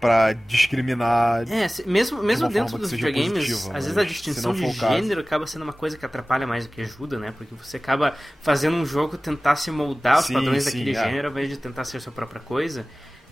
pra discriminar. É, mesmo, mesmo dentro dos videogames, positiva, às vezes mas a distinção de gênero acaba sendo uma coisa que atrapalha mais do que ajuda, né? Porque você acaba fazendo um jogo tentar se moldar aos Sim, padrões sim, daquele é. gênero ao invés de tentar ser sua própria coisa.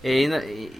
E,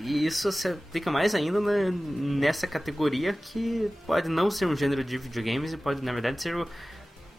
e isso se aplica mais ainda na- nessa categoria que pode não ser um gênero de videogames e pode, na verdade, ser o-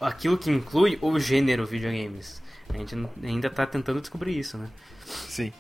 aquilo que inclui o gênero videogames. A gente ainda tá tentando descobrir isso, né? Sim.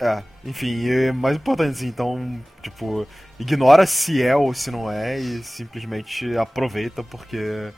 É, enfim, e é mais importante assim, então, tipo, ignora se é ou se não é e simplesmente aproveita porque,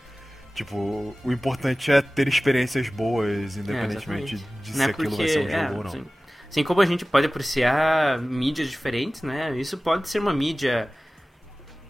tipo, o importante é ter experiências boas, independentemente exatamente. de se Né, aquilo vai ser um é, jogo ou não. Assim, assim como a gente pode apreciar mídias diferentes, né? Isso pode ser uma mídia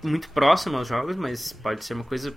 muito próxima aos jogos, mas pode ser uma coisa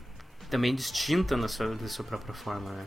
também distinta na sua, da sua própria forma, né?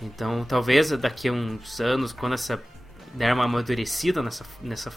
Então, talvez daqui a uns anos, quando essa der uma amadurecida nessa, nessa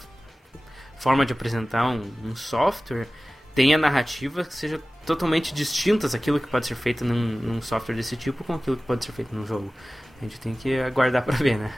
forma de apresentar um, um software, tenha narrativas que sejam totalmente distintas aquilo que pode ser feito num, num software desse tipo com aquilo que pode ser feito num jogo. A gente tem que aguardar pra ver, né?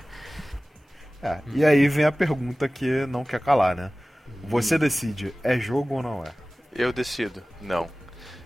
É, e aí vem a pergunta que não quer calar, né? Você decide, é jogo ou não é? Eu decido. Não.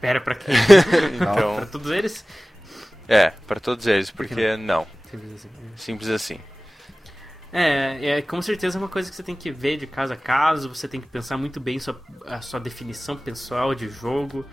Pera pra quê? Não. pra Então, todos eles? é, pra todos eles, Por que porque não. Simples assim. Simples assim. É, é, com certeza é uma coisa que você tem que ver de caso a caso, você tem que pensar muito bem sua, a sua definição pessoal de jogo.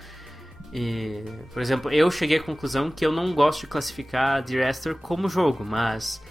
E, por exemplo, eu cheguei à conclusão que eu não gosto de classificar The Esther como jogo, mas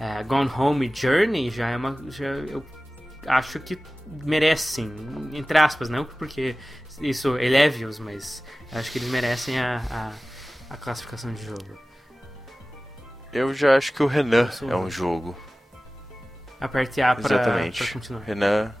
é, Gone Home e Journey já é uma. Já, eu acho que merecem, entre aspas, não porque isso eleve-os, mas acho que eles merecem a, a, a classificação de jogo. Eu já acho que o Renan é um jogo. Aperte A Exatamente. pra continuar. Renan,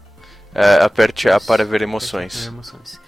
é, aperte A para ver emoções. emoções.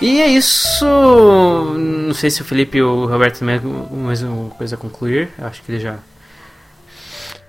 E é isso. Não sei se o Felipe e o Roberto também mais uma coisa a concluir. Eu acho que ele já.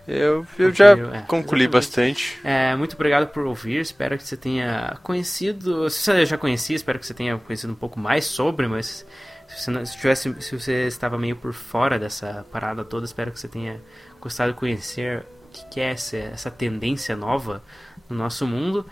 Eu, eu já é, concluí bastante. É, muito obrigado por ouvir. Espero que você tenha conhecido. Se você já conhecia, espero que você tenha conhecido um pouco mais sobre, mas se você, não- se tivesse, se você estava meio por fora dessa parada toda, espero que você tenha gostado de conhecer o que, que é essa, essa tendência nova no nosso mundo.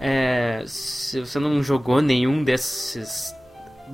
É, se você não jogou nenhum desses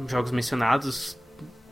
jogos mencionados,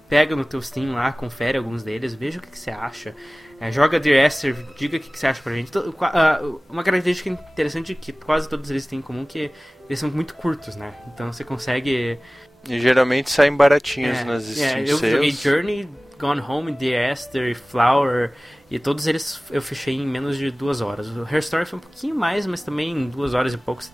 pega no teu Steam lá, confere alguns deles, veja o que, que você acha. É, joga Dear Esther, diga o que, que você acha pra gente. Ah, Uma característica interessante que quase todos eles têm em comum é que eles são muito curtos, né? Então você consegue. E geralmente saem baratinhos é, nas é, Steam eu joguei Sales. Journey, Gone Home, Dear Esther, Flower, e todos eles eu fechei em menos de duas horas. O Her Story foi um pouquinho mais, mas também em duas horas e pouco você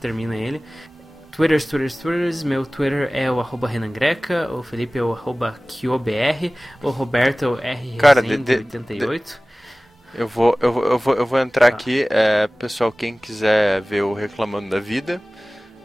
termina ele. Twitters, Twitters, Twitters. Meu Twitter é o arroba Renan Greca, o Felipe é o arroba KioBR, o Roberto é o R Cara, de- de- 88 Eu vou, eu, vou, eu, vou, eu vou entrar Tá. aqui, é, pessoal, quem quiser ver o Reclamando da Vida,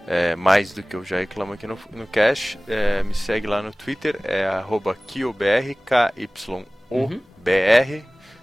é, mais do que eu já reclamo aqui no, no Cash, é, me segue lá no Twitter, é arroba KyoBR, K-Y-O-B-R.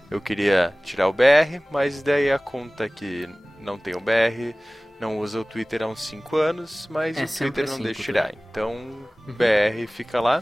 Eu queria tirar o BR, mas daí a conta que não tem o BR não usa o Twitter há uns 5 anos, mas É, o Twitter não cinco deixa tirar. Então, BR fica lá.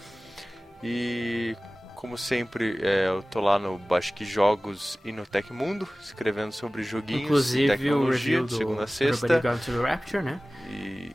E como sempre, é, eu tô lá no Basque Jogos e no Tecmundo, escrevendo sobre joguinhos e Inclusive o tecnologia de segunda a sexta. Gone to the Rapture, né? E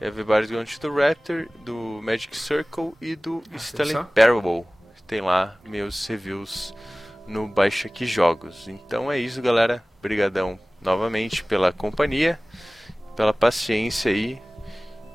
Everybody's Gone to the Raptor, do Magic Circle e do Ah, Stanley? Parable. Tem lá meus reviews no Baixa Aqui Jogos. Então é isso, galera. Obrigadão novamente pela companhia, pela paciência aí.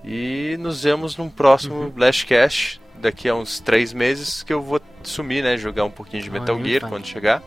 E nos vemos num próximo Uhum. Blast Cash daqui a uns três meses que eu vou sumir, né? Jogar um pouquinho de Metal Gear quando chegar.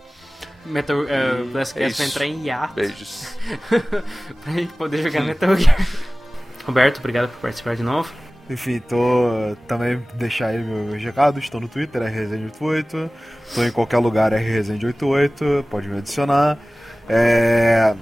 Metal, uh, Blast é Cast vai isso. entrar em hiato Beijos. pra gente poder jogar Metal Gear. Roberto, obrigado por participar de novo. Enfim, tô também deixar aí meus recados, estou no Twitter, rresende88, tô em qualquer lugar, rresende88, pode me adicionar. É...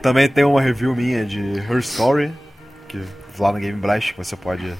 Também tem uma review minha de Her Story, que lá no Game Blast que você pode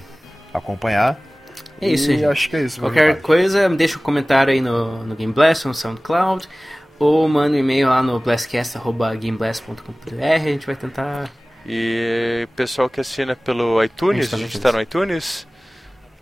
acompanhar. É isso, e gente. acho que é isso. Qualquer coisa, deixa um comentário aí no, no Game Blast, no SoundCloud, ou manda um e-mail lá no blastcast.gameblast.com.br, a gente vai tentar... E pessoal que assina pelo iTunes, a gente está no iTunes,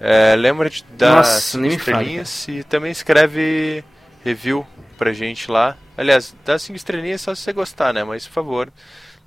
é, lembra de dar Nossa, cinco estrelinhas e também escreve review pra gente lá. Aliás, dá cinco estrelinhas só se você gostar, né? Mas por favor,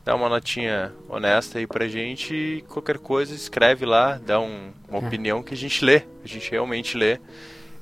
dá uma notinha honesta aí pra gente e qualquer coisa escreve lá, dá um- uma É. opinião que a gente lê, a gente realmente lê.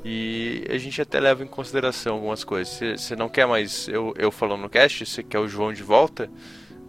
E a gente até leva em consideração algumas coisas. Se você não quer mais eu, eu falando no cast, você quer o João de volta,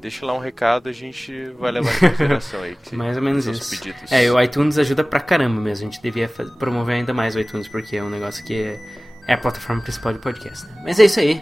deixa lá um recado, a gente vai levar em consideração aí. Mais ou menos os isso. pedidos. É, o iTunes ajuda pra caramba mesmo. A gente devia promover ainda mais o iTunes, porque é um negócio que é a plataforma principal de podcast. Né? Mas é isso aí.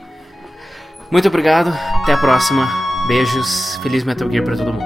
Muito obrigado. Até a próxima. Beijos. Feliz Metal Gear pra todo mundo.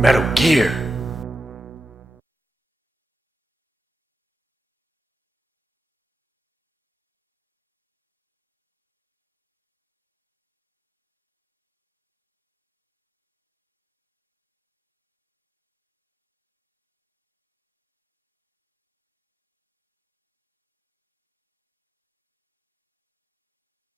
Metal Gear.